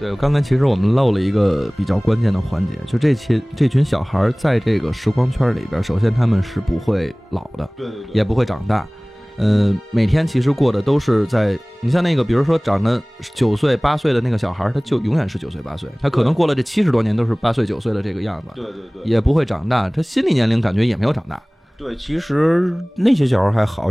对，刚才其实我们漏了一个比较关键的环节，就这群这群小孩在这个时光圈里边，首先他们是不会老的，对对对，也不会长大。嗯，每天其实过的都是在你像那个，比如说长得九岁八岁的那个小孩，他就永远是九岁八岁，他可能过了这七十多年都是八岁九岁的这个样子，对对对，也不会长大，他心理年龄感觉也没有长大。对，其实那些小孩还好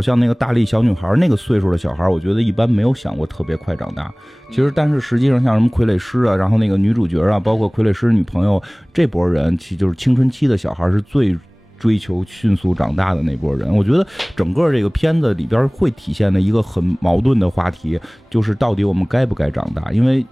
像那个大力小女孩那个岁数的小孩，我觉得一般没有想过特别快长大。其实，但是实际上像什么傀儡师啊，然后那个女主角啊，包括傀儡师女朋友这波人，其就是青春期的小孩是最。追求迅速长大的那波人，我觉得整个这个片子里边会体现的一个很矛盾的话题，就是到底我们该不该长大？因为，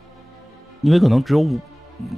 因为可能只有，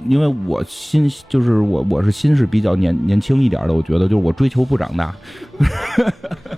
因为我心就是我我是心是比较年年轻一点的，我觉得就是我追求不长大。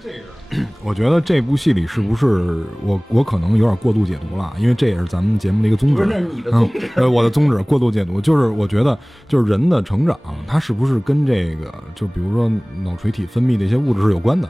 这个，我我觉得这部戏里是不是我我可能有点过度解读了，因为这也是咱们节目的一个宗旨。你的嗯，呃，我的宗旨过度解读，就是我觉得就是人的成长，它是不是跟这个就比如说脑垂体分泌的一些物质是有关的？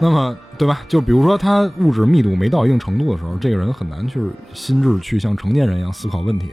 那么对吧？就比如说他物质密度没到一定程度的时候，这个人很难去心智去像成年人一样思考问题。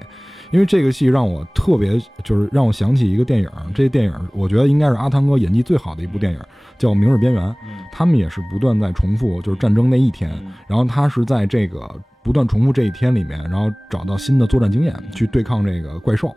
因为这个戏让我特别就是让我想起一个电影，这电影我觉得应该是阿汤哥演技最好的一部电影，叫《明日边缘》。他们也是不断在重复，就是战争那一天，然后他是在这个不断重复这一天里面，然后找到新的作战经验去对抗这个怪兽。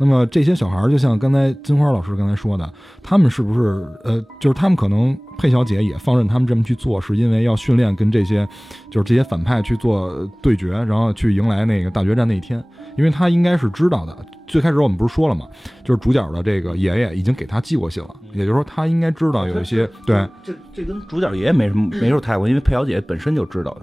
那么这些小孩儿，就像刚才金花老师刚才说的，他们是不是呃，就是他们可能佩小姐也放任他们这么去做，是因为要训练跟这些，就是这些反派去做对决，然后去迎来那个大决战那一天，因为他应该是知道的。最开始我们不是说了吗？就是主角的这个爷爷已经给他寄过信了，也就是说他应该知道有一些对。这这跟主角爷爷没什么没什么太关系，因为佩小姐本身就知道，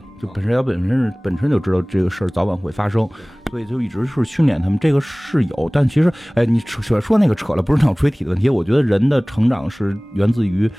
就本身要本身是本身就知道这个事儿早晚会发生，所以就一直是训练他们。这个是有，但其实哎，你扯说那个扯了，不是脑垂体的问题。我觉得人的成长是源自于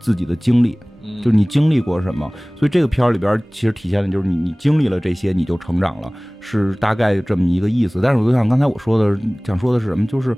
自己的经历。就是你经历过什么，所以这个片儿里边其实体现的就是你你经历了这些，你就成长了，是大概这么一个意思。但是我就像刚才我说的，想说的是什么，就是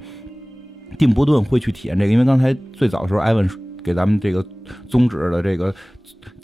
蒂姆·波顿会去体验这个，因为刚才最早的时候，艾文给咱们这个宗旨的这个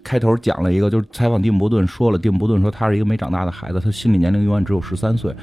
开头讲了一个，就是采访蒂姆·波顿说了，蒂姆·波顿说他是一个没长大的孩子，他心理年龄永远只有十三岁。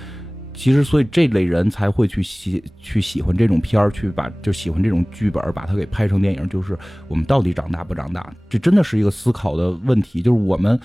其实，所以这类人才会去喜去喜欢这种片儿，去把就喜欢这种剧本，把它给拍成电影。就是我们到底长大不长大？这真的是一个思考的问题。就是我们，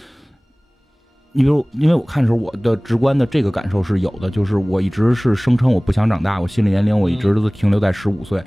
你比如，因为我看的时候，我的直观的这个感受是有的。就是我一直是声称我不想长大，我心理年龄我一直都停留在十五岁。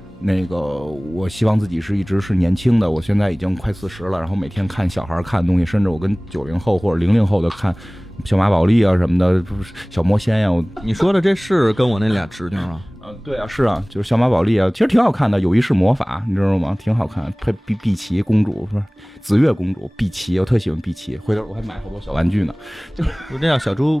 那个，我希望自己是一直是年轻的。我现在已经快四十了，然后每天看小孩看的东西，甚至我跟九零后或者零零后的看。小马宝莉啊什么的，小魔仙呀，你说的这是跟我那俩侄女啊？啊，对啊，是啊，就是小马宝莉啊，其实挺好看的，有一世魔法，你知道吗？挺好看，配碧碧琪公主是吧？紫月公主，碧琪，我特喜欢碧琪，回头我还买好多小玩具呢。就这叫小猪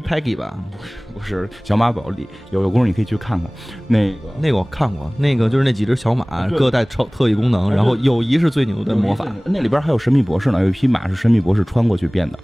Peggy 吧？不是小马宝莉，有有功夫你可以去看看。那个那个我看过，那个就是那几只小马各带超特异功能，然后友谊是最牛的魔法。那里边还有神秘博士呢，有一匹马是神秘博士穿过去变的，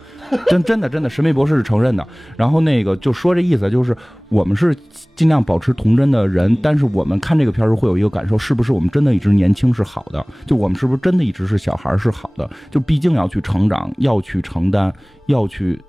真真的真的，神秘博士是承认的。然后那个就说这意思，就是我们是尽量保持童真的人，但是我们看这个片儿时会有一个感受，是不是我们真的一直年轻是好的？就我们是不是真的一直是小孩是好的？就毕竟要去成长，要去承担，要去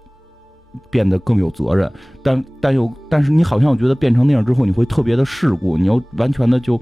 变得更有责任，但但又但是你好像我觉得变成那样之后，你会特别的世故，你又完全的就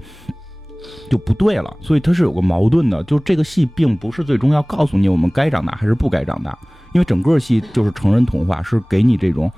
就不对了，所以它是有个矛盾的。就这个戏并不是最终要告诉你我们该长大还是不该长大，因为整个戏就是成人童话，是给你这种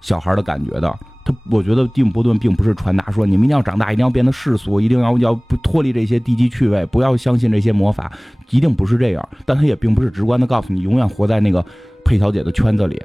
小孩的感觉的。他我觉得蒂姆·波顿并不是传达说你们一定要长大，一定要变得世俗，一定要要不脱离这些低级趣味，不要相信这些魔法，一定不是这样。但他也并不是直观的告诉你永远活在那个佩小姐的圈子里，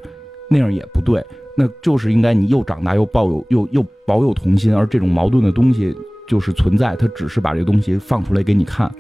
那样也不对。那就是应该你又长大又抱有又又保有童心，而这种矛盾的东西就是存在，他只是把这个东西放出来给你看。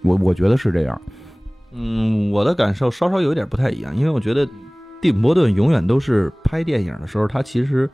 我我觉得是这样。嗯，我的感受稍稍有点不太一样，因为我觉得蒂姆·波顿永远都是拍电影的时候，他其实。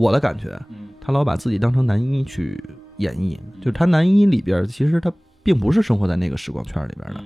我的感觉，他老把自己当成男一去演绎，就是他男一里边，其实他并不是生活在那个时光圈里边的，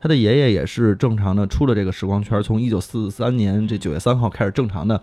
他的爷爷也是正常的出了这个时光圈，从一九四三年这九月三号开始正常的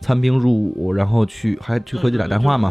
参兵入伍，然后去还去回去打电话嘛，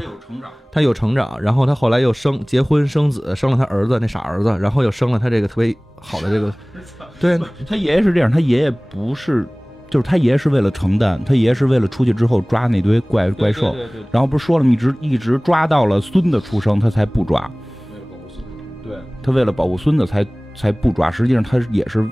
他有成长，然后他后来又生结婚生子，生了他儿子那傻儿子，然后又生了他这个特别好的这个，对他爷爷是这样，他爷爷不是。就是他爷爷是为了承担，他爷爷是为了出去之后抓那堆怪怪兽，然后不是说了吗，一直一直抓到了孙子出生，他才不抓。为了保护孙子对，他为了保护孙子才才不抓。实际上他也是，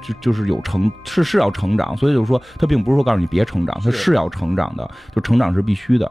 就就是有成是是要成长，所以就是说他并不是说告诉你别成长，他是要成长的，就成长是必须的。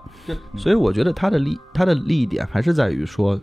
所以我觉得他的利他的利益点还是在于说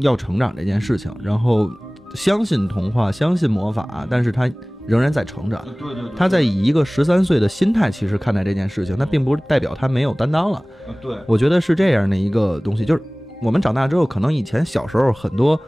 要成长这件事情，然后相信童话，相信魔法，但是他。仍然在成长，对对，他在以一个十三岁的心态其实看待这件事情，那并不是代表他没有担当了。对，我觉得是这样的一个东西，就是我们长大之后，可能以前小时候很多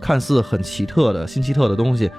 看似很奇特的新奇特的东西，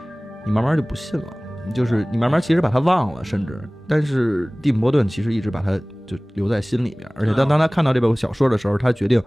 你慢慢就不信了，就是你慢慢其实把它忘了，甚至，但是蒂姆·波顿其实一直把它就留在心里面，而且当当他看到这本小说的时候，他决定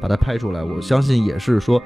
把它拍出来，我相信也是说。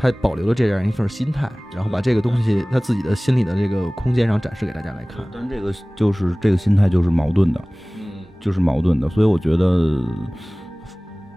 他保留了这样一份心态，然后把这个东西他自己的心里的这个空间上展示给大家来看。但这个就是这个心态就是矛盾的，嗯，就是矛盾的，所以我觉得，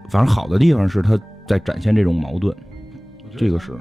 反正好的地方是他在展现这种矛盾，这个是。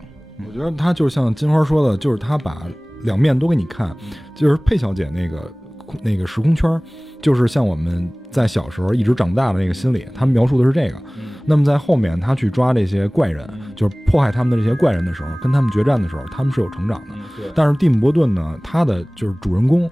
我觉得他就是像金花说的，就是他把两面都给你看，就是佩小姐那个那个时空圈，就是像我们在小时候一直长大的那个心理，他们描述的是这个。那么在后面他去抓这些怪人，就是迫害他们的这些怪人的时候，跟他们决战的时候，他们是有成长的。但是蒂姆·伯顿呢，他的就是主人公，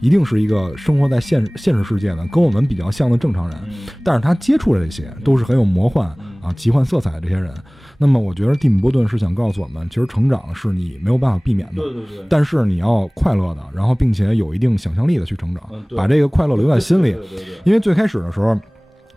一定是一个生活在现现实世界的，跟我们比较像的正常人。但是他接触的这些都是很有魔幻啊、奇幻色彩的这些人。那么我觉得蒂姆·伯顿是想告诉我们，其实成长是你没有办法避免的，对对对，但是你要快乐的，然后并且有一定想象力的去成长，嗯把这个快乐留在心里。对对对。因为最开始的时候，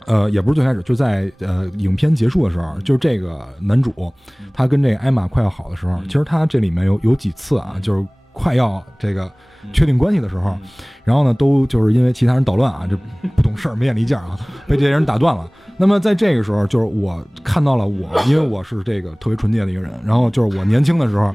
呃，也不是最开始，就在呃影片结束的时候，就是这个男主他跟这个艾玛快要好的时候，嗯。其实他这里面有有几次啊，就是快要这个嗯确定关系的时候，然后呢，都就是因为其他人捣乱啊，这不懂事儿、没眼力见儿啊，被这些人打断了。那么在这个时候，就是我看到了我，因为我是这个特别纯洁的一个人，然后就是我年轻的时候，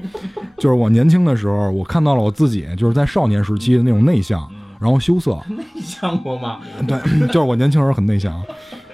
就是我年轻的时候，我看到了我自己，就是在少年时期的那种内向，然后羞涩，内向过吗？对，就是我年轻时候很内向，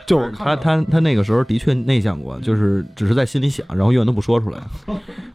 就是他他他那个时候的确内向过，就是只是在心里想，然后永远都不说出来。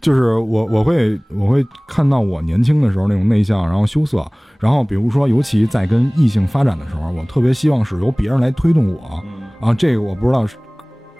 就是我我会我会看到我年轻的时候那种内向，然后羞涩，然后比如说，尤其在跟异性发展的时候，我特别希望是由别人来推动我啊，这个我不知道是，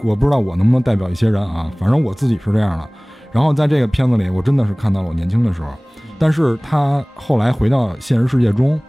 我不知道我能不能代表一些人啊，反正我自己是这样的。然后在这个片子里，我真的是看到了我年轻的时候，但是他后来回到现实世界中，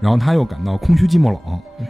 然后他又感到空虚、寂寞、冷。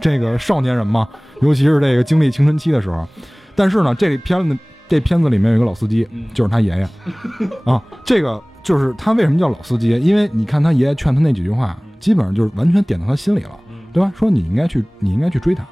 这个少年人嘛，尤其是这个经历青春期的时候，但是呢，这片子这片子里面有一个老司机，就是他爷爷 啊。这个就是他为什么叫老司机？因为你看他爷爷劝他那几句话，基本上就是完全点到他心里了，对吧？说你应该去，你应该去追他，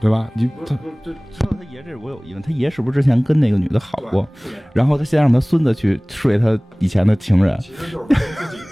对吧？你他就说到他爷这，我有疑问，他爷是不是之前跟那个女的好过？然后他先让他孙子去睡他以前的情人？其实就是自己的一个。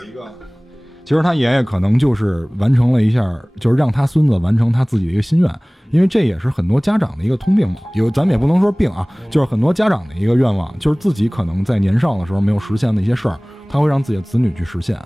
其实他爷爷可能就是完成了一下，就是让他孙子完成他自己的一个心愿，因为这也是很多家长的一个通病嘛。有咱们也不能说病啊，就是很多家长的一个愿望，就是自己可能在年少的时候没有实现的一些事儿，他会让自己的子女去实现。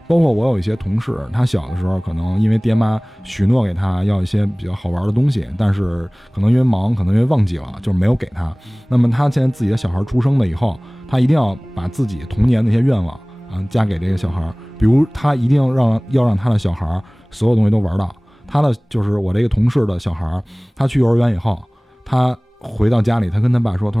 包括我有一些同事，他小的时候可能因为爹妈许诺给他要一些比较好玩的东西，但是可能因为忙，可能因为忘记了，就是没有给他。那么他现在自己的小孩出生了以后，他一定要把自己童年那些愿望啊加给这个小孩儿，比如他一定要让要让他的小孩儿所有东西都玩到。他的就是我这个同事的小孩儿，他去幼儿园以后，他回到家里，他跟他爸说，他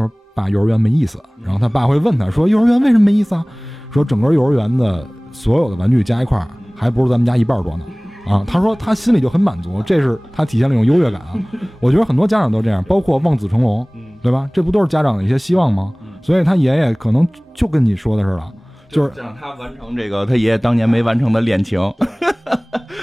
说爸，幼儿园没意思。然后他爸会问他说，幼儿园为什么没意思啊？说整个幼儿园的所有的玩具加一块儿，还不如咱们家一半多呢。啊，他说他心里就很满足，这是他体现了一种优越感啊。我觉得很多家长都这样，包括望子成龙，对吧？这不都是家长的一些希望吗？所以他爷爷可能就跟你说的似的，就是让他完成这个他爷爷当年没完成的恋情。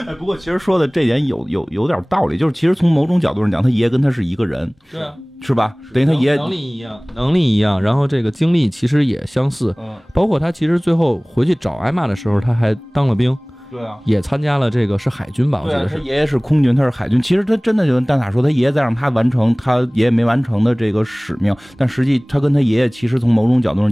哎，不过其实说的这点有有有点道理，就是其实从某种角度上讲，他爷爷跟他是一个人，对啊，是吧？等于他爷爷能力一样，能力一样，然后这个经历其实也相似，嗯，包括他其实最后回去找艾玛的时候，他还当了兵，对啊。也参加了这个是海军吧，我对啊，记得是。他爷爷是空军，他是海军。其实他真的就跟蛋塔说，他爷爷在让他完成他爷爷没完成的这个使命，但实际他跟他爷爷其实从某种角度上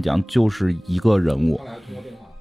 讲就是一个人物。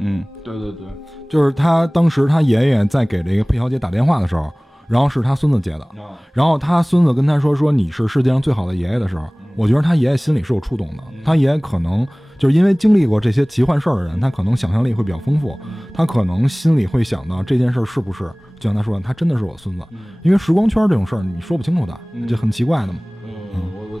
嗯，对对对，就是他当时他爷爷在给这个佩小姐打电话的时候，然后是他孙子接的，然后他孙子跟他说说你是世界上最好的爷爷的时候，我觉得他爷爷心里是有触动的。他爷爷可能就是因为经历过这些奇幻事儿的人，他可能想象力会比较丰富，他可能心里会想到这件事儿是不是就像他说的，他真的是我孙子，因为时光圈这种事儿你说不清楚的，就很奇怪的嘛。嗯，我我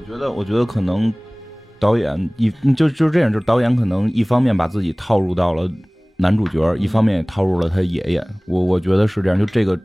觉得，我觉得可能导演一就就是这样，就是导演可能一方面把自己套入到了男主角，一方面也套入了他爷爷。我我觉得是这样，就这个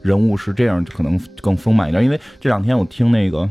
人物是这样，可能更丰满一点。因为这两天我听那个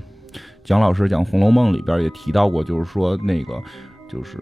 蒋老师讲《红楼梦》里边也提到过，就是说那个。就是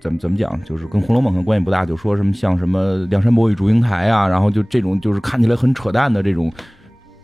怎么怎么讲，就是跟《红楼梦》可能关系不大，就说什么像什么梁山伯与祝英台啊，然后就这种就是看起来很扯淡的这种，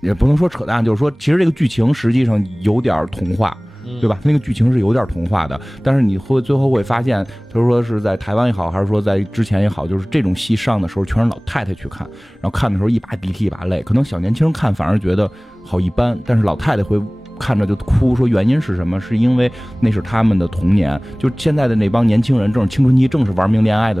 也不能说扯淡，就是说其实这个剧情实际上有点童话，对吧？那个剧情是有点童话的，但是你会最后会发现，他说是在台湾也好，还是说在之前也好，就是这种戏上的时候全是老太太去看，然后看的时候一把鼻涕一把泪，可能小年轻看反而觉得好一般，但是老太太会看着就哭，说原因是什么？是因为那是他们的童年，就现在的那帮年轻人正是青春期，正是玩命恋爱的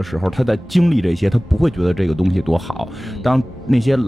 时候，他在经历这些，他不会觉得这个东西多好。当那些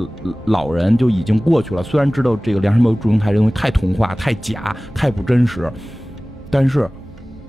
老人就已经过去了，虽然知道这个梁山伯祝英台这东西太童话、太假、太不真实，但是。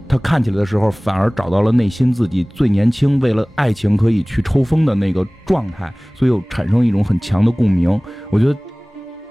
他看起来的时候，反而找到了内心自己最年轻，为了爱情可以去抽风的那个状态，所以又产生一种很强的共鸣。我觉得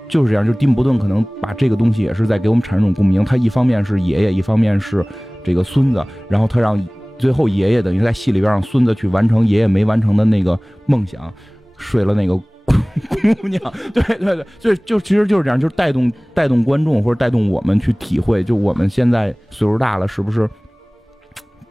就是这样，就是蒂姆·伯顿可能把这个东西也是在给我们产生一种共鸣。他一方面是爷爷，一方面是这个孙子，然后他让最后爷爷等于在戏里边让孙子去完成爷爷没完成的那个梦想，睡了那个姑娘。对对对，就就其实就是这样，就是带动带动观众或者带动我们去体会，就我们现在岁数大了，是不是？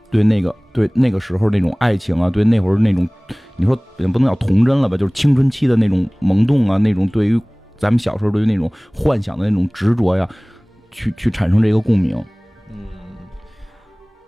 对那个，对那个时候那种爱情啊，对那会儿那种，你说也不能叫童真了吧，就是青春期的那种萌动啊，那种对于咱们小时候对于那种幻想的那种执着呀，去去产生这个共鸣。嗯，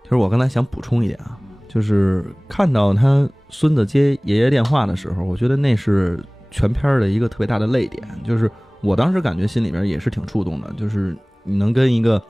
其实我刚才想补充一点啊，就是看到他孙子接爷爷电话的时候，我觉得那是全片的一个特别大的泪点，就是我当时感觉心里面也是挺触动的，就是你能跟一个。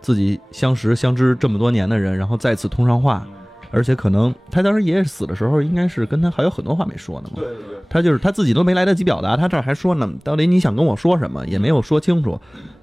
自己相识相知这么多年的人，然后再次通上话，而且可能他当时爷爷死的时候，应该是跟他还有很多话没说呢嘛。对对对，他就是他自己都没来得及表达，他这儿还说呢，到底你想跟我说什么，也没有说清楚。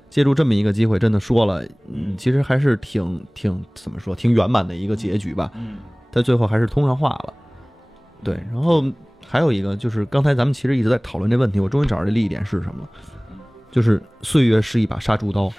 借助这么一个机会，真的说了，嗯，其实还是挺挺怎么说，挺圆满的一个结局吧。嗯，他最后还是通上话了。对，然后还有一个就是刚才咱们其实一直在讨论这问题，我终于找着这利益点是什么了。就是岁月是一把杀猪刀，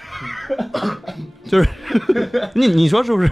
就是 你你说是不是？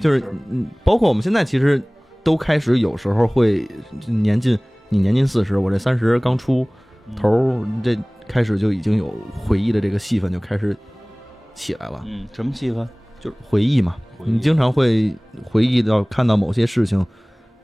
就是嗯，包括我们现在其实都开始有时候会年近你年近四十，我这三十刚出头，这开始就已经有回忆的这个戏份就开始起来了。嗯，什么戏份？就是回忆嘛，你经常会回忆到看到某些事情。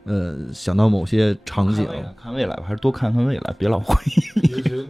呃，想到某些场景，看未来吧，还是多看看未来，别老回忆。尤其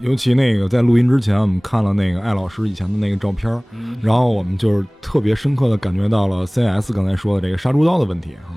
尤其那个在录音之前，我们看了那个艾老师以前的那个照片，然后我们就是特别深刻的感觉到了 CS 刚才说的这个杀猪刀的问题啊。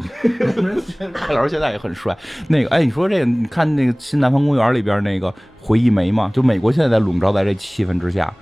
艾老师现在也很帅。那个，哎，你说这个，你看那个新南方公园里边那个回忆梅嘛，就美国现在在笼罩在这气氛之下。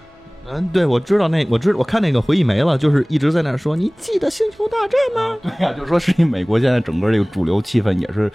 嗯，对，我知道那，我知我看那个回忆没了，就是一直在那说，你记得星球大战吗？对呀，就是说，是因美国现在整个这个主流气氛也是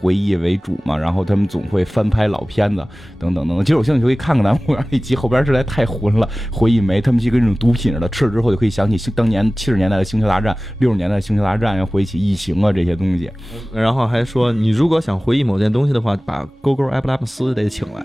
回忆为主嘛，然后他们总会翻拍老片子等等等等。其实我兴趣可以看看咱们公园那集，后边实在太混了。回忆没，他们就跟那种毒品似的，吃了之后就可以想起当年七十年代的星球大战，六十年代的星球大战，要回忆起异形啊这些东西。然后还说，你如果想回忆某件东西的话，把勾勾埃布拉姆斯得请来。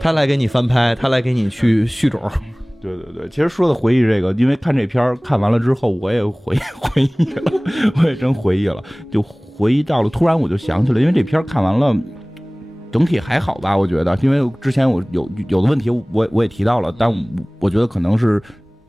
他来给你翻拍，他来给你去续种。对对对，其实说的回忆这个，因为看这片儿看完了之后，我也回忆 回忆了，我也真回忆了，就回忆到了。突然我就想起来，因为这片儿看完了，整体还好吧？我觉得，因为之前我有有的问题，我我也提到了，但我觉得可能是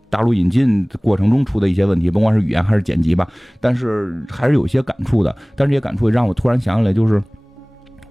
大陆引进过程中出的一些问题，甭管是语言还是剪辑吧，但是还是有些感触的。但是这些感触也让我突然想起来，就是。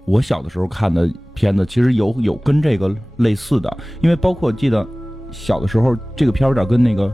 我小的时候看的片子，其实有有跟这个类似的，因为包括记得小的时候，这个片儿有点跟那个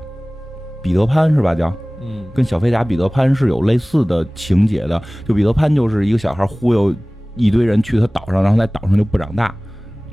彼得潘是吧？叫嗯，跟小飞侠彼得潘是有类似的情节的。就彼得潘就是一个小孩忽悠一堆人去他岛上，然后在岛上就不长大，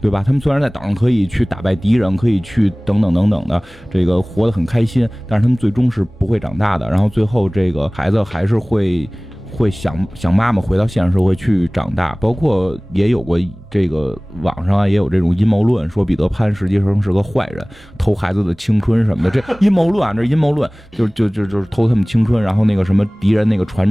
对吧？他们虽然在岛上可以去打败敌人，可以去等等等等的，这个活得很开心，但是他们最终是不会长大的。然后最后这个孩子还是会。会想想妈妈回到现实社会去长大，包括也有过这个网上啊也有这种阴谋论，说彼得潘实际上是个坏人，偷孩子的青春什么的。这 阴谋论啊，这阴谋论，就就就就是偷他们青春。然后那个什么敌人那个船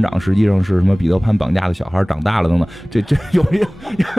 长实际上是什么彼得潘绑架的小孩长大了等等。这这有一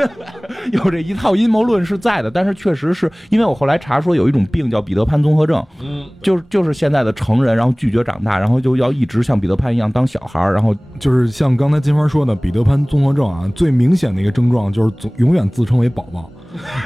有这一套阴谋论是在的，但是确实是因为我后来查说有一种病叫彼得潘综合症，嗯，就是就是现在的成人，然后拒绝长大，然后就要一直像彼得潘一样当小孩，然后就是。像刚才金花说的，彼得潘综合症啊，最明显的一个症状就是总永远自称为宝宝。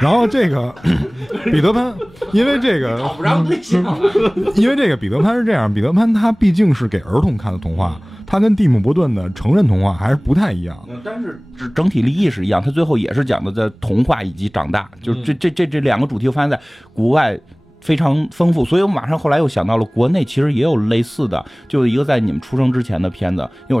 然后这个 彼得潘，因为这个不让对象，因为这个彼得潘是这样，彼得潘他毕竟是给儿童看的童话，他跟蒂姆·伯顿的成人童话还是不太一样。但是整整体利益是一样，他最后也是讲的在童话以及长大，就是这这这这两个主题，我发现在国外。非常丰富，所以我马上后来又想到了国内其实也有类似的，就一个在你们出生之前的片子，因为我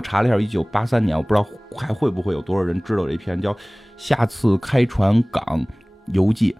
查了一下，一九八三年，我不知道还会不会有多少人知道这片叫《下次开船港游记》。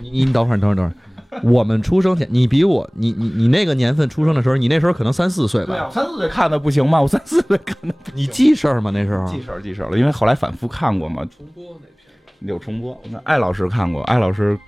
你你等会儿，等会儿，等会儿，我们出生前，你比我，你你你那个年份出生的时候，你那时候可能三四岁吧？对啊，我三四岁看的不行吗？我三四岁看的你记事儿吗？那时候记事儿记事儿了，因为后来反复看过嘛，重播那片有重播。那艾老师看过，艾老师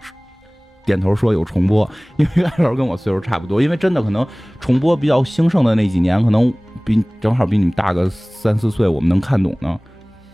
点头说有重播，因为艾老师跟我岁数差不多，因为真的可能重播比较兴盛的那几年，可能比正好比你们大个三四岁，我们能看懂呢。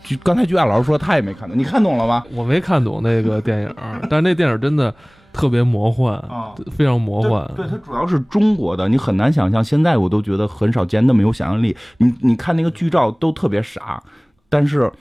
就刚才据艾老师说，他也没看懂，你看懂了吗？我没看懂那个电影，但是那电影真的特别魔幻，啊，非常魔幻。对，它主要是中国的，你很难想象。现在我都觉得很少见那么有想象力。你你看那个剧照都特别傻，但是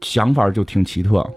想法就挺奇特。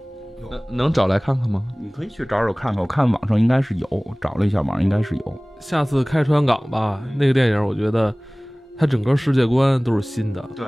能能找来看看吗？你可以去找找看看，我看网上应该是有，找了一下网上应该是有。下次开川港吧，那个电影我觉得它整个世界观都是新的，对，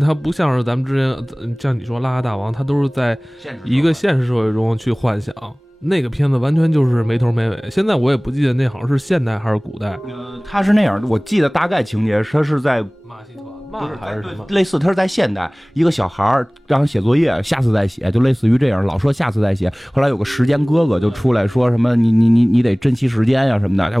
它不像是咱们之前呃像你说《拉拉大王》，它都是在一个现实社会中去幻想。那个片子完全就是没头没尾。现在我也不记得那好像是现代还是古代。呃，他是那样，我记得大概情节，他是在马戏团不是还是什么？类似，他是在现代，一个小孩儿让他写作业，下次再写，就类似于这样，老说下次再写。后来有个时间哥哥就出来说什么，你你你你得珍惜时间呀什么的，他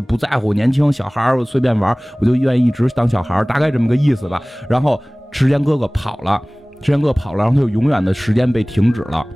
不在乎年轻小孩儿，我随便玩，我就愿意一直当小孩儿，大概这么个意思吧。然后时间哥哥跑了，时间哥哥跑了，然后他就永远的时间被停止了。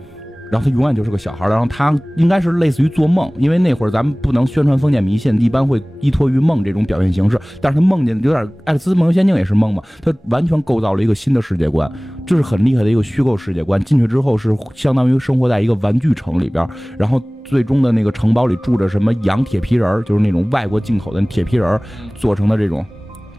然后他永远就是个小孩儿，然后他应该是类似于做梦，因为那会儿咱们不能宣传封建迷信，一般会依托于梦这种表现形式。但是他梦见有点《爱丽丝梦游仙境》也是梦嘛，他完全构造了一个新的世界观，这是很厉害的一个虚构世界观。进去之后是相当于生活在一个玩具城里边，然后最终的那个城堡里住着什么洋铁皮人儿，就是那种外国进口的铁皮人儿做成的这种，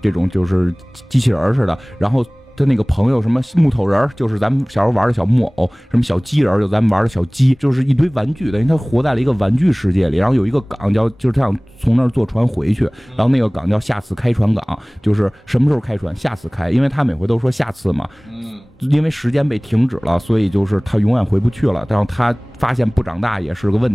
这种就是机器人似的，然后。他那个朋友什么木头人儿，就是咱们小时候玩的小木偶；什么小鸡人儿，就咱们玩的小鸡，就是一堆玩具。等于他活在了一个玩具世界里。然后有一个港叫，就是他想从那儿坐船回去，然后那个港叫下次开船港，就是什么时候开船，下次开，因为他每回都说下次嘛。嗯，因为时间被停止了，所以就是他永远回不去了。然后他发现不长大也是个问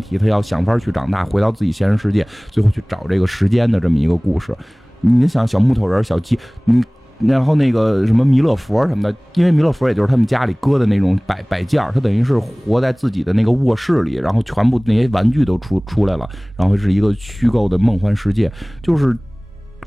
题，他要想法去长大，回到自己现实世界，最后去找这个时间的这么一个故事。你想小木头人儿、小鸡，你。然后那个什么弥勒佛什么的，因为弥勒佛也就是他们家里搁的那种摆摆件儿，他等于是活在自己的那个卧室里，然后全部那些玩具都出出来了，然后是一个虚构的梦幻世界，就是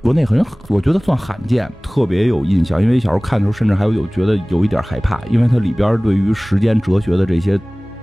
国内很我觉得算罕见，特别有印象，因为小时候看的时候，甚至还有有觉得有一点害怕，因为它里边对于时间哲学的这些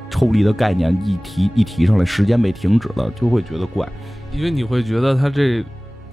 抽离的概念一提一提上来，时间被停止了，就会觉得怪。因为你会觉得他这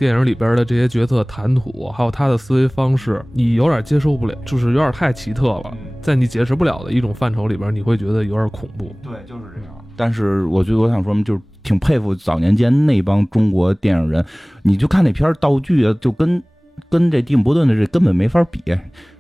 电影里边的这些角色谈吐，还有他的思维方式，你有点接受不了，就是有点太奇特了，在你解释不了的一种范畴里边，你会觉得有点恐怖。对，就是这样。但是我觉得我想说，就是挺佩服早年间那帮中国电影人，你就看那片道具啊，就跟跟这蒂姆·伯顿的这根本没法比，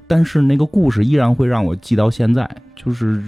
但是那个故事依然会让我记到现在，就是。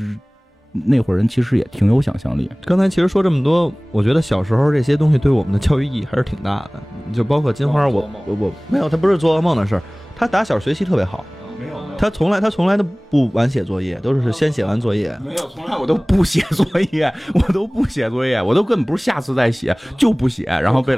那会儿人其实也挺有想象力。刚才其实说这么多，我觉得小时候这些东西对我们的教育意义还是挺大的。就包括金花，我我我没有，他不是做噩梦的事儿，他打小学习特别好。没有，他从来他从来都不晚写作业，都是先写完作业。没有，从来我都不写作业，我都不写作业，我都根本不是下次再写，就不写，然后被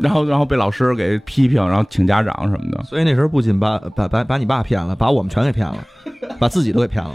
然后然后被老师给批评，然后请家长什么的。所以那时候不仅把把把把你爸骗了，把我们全给骗了，把自己都给骗了。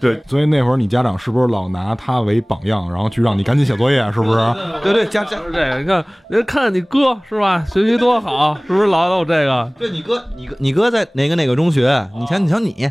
对，所以那会儿你家长是不是老拿他为榜样，然后去让你赶紧写作业，是不是？对对，家家是这个，你看人看你哥是吧，学习多好，是不是老有这个？对你哥，你哥你哥在哪个哪个中学？你瞧你瞧你，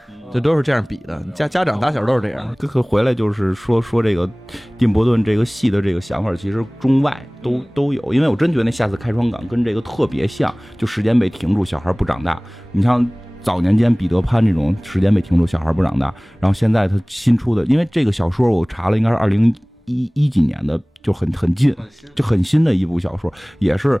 这都是这样比的。家家长打小都是这样。这个回来就是说说这个定·伯顿这个戏的这个想法，其实中外都都有。因为我真觉得那下次开窗港跟这个特别像，就时间被停住，小孩不长大。你像早年间彼得潘这种时间被停住，小孩不长大。然后现在他新出的，因为这个小说我查了，应该是二零一一几年的，就很很近，就很新的一部小说，也是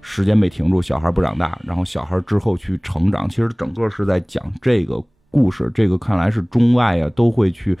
时间被停住，小孩不长大，然后小孩之后去成长。其实整个是在讲这个故事，这个看来是中外啊都会去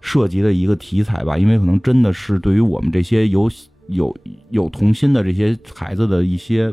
涉及的一个题材吧，因为可能真的是对于我们这些有有有童心的这些孩子的一些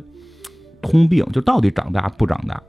通病，就到底长大不长大，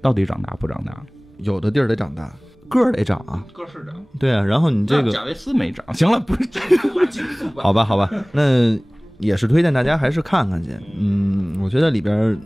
到底长大不长大，有的地儿得长大，个儿得长啊。个是长对啊，然后你这个贾维斯没长，行了，不是这个 好吧，好吧，那也是推荐大家还是看看去。嗯，我觉得里边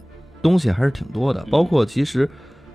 东西还是挺多的，包括其实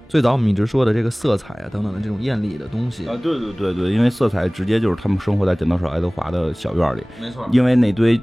最早我们一直说的这个色彩啊等等的这种艳丽的东西。啊，对对对对，因为色彩直接就是他们生活在剪刀手爱德华的小院里，没错。因为那堆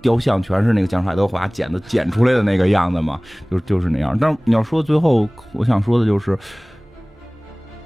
雕像全是那个讲海德华剪的剪出来的那个样子嘛，就就是那样。但是你要说最后，我想说的就是，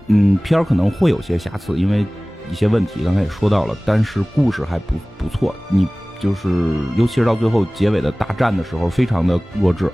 嗯，片儿可能会有些瑕疵，因为一些问题刚才也说到了，但是故事还不不错。你就是尤其是到最后结尾的大战的时候，非常的弱智，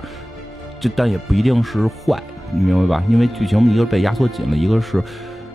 这但也不一定是坏，你明白吧？因为剧情一个被压缩紧了，一个是。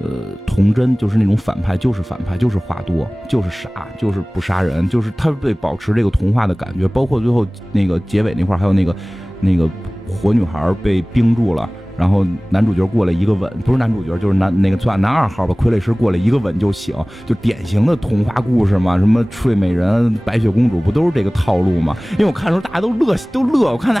呃，童真就是那种反派，就是反派，就是话多，就是傻，就是不杀人，就是他被保持这个童话的感觉。包括最后那个结尾那块，还有那个那个火女孩被冰住了。然后男主角过来一个吻，不是男主角，就是男那个算男二号吧。傀儡师过来一个吻就醒，就典型的童话故事嘛。什么睡美人、白雪公主，不都是这个套路吗？因为我看的时候大家都乐都乐，我看大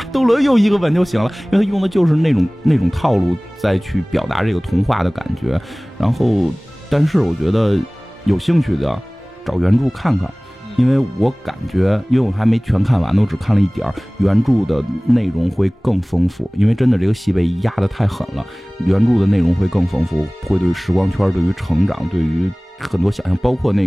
家都乐，又一个吻就醒了。因为他用的就是那种那种套路再去表达这个童话的感觉。然后，但是我觉得有兴趣的找原著看看。因为我感觉，因为我还没全看完呢，我只看了一点儿。原著的内容会更丰富，因为真的这个戏被压得太狠了。原著的内容会更丰富，会对于时光圈、对于成长、对于很多想象，包括那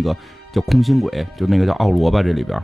个叫空心鬼，就那个叫奥罗吧，这里边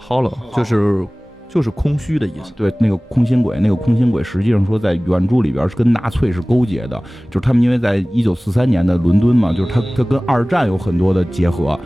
，hollow 就是就是空虚的意思。对，那个空心鬼，那个空心鬼实际上说在原著里边是跟纳粹是勾结的，就是他们因为在一九四三年的伦敦嘛，就是他他跟二战有很多的结合。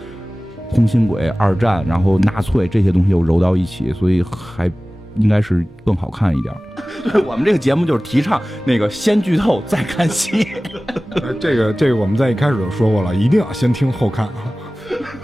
空心鬼、二战，然后纳粹这些东西又揉到一起，所以还应该是更好看一点。对我们这个节目就是提倡那个先剧透再看戏。这个这个我们在一开始就说过了，一定要先听后看啊。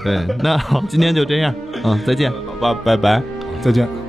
对，那好，今天就这样，嗯，再见，好吧，拜拜，再见。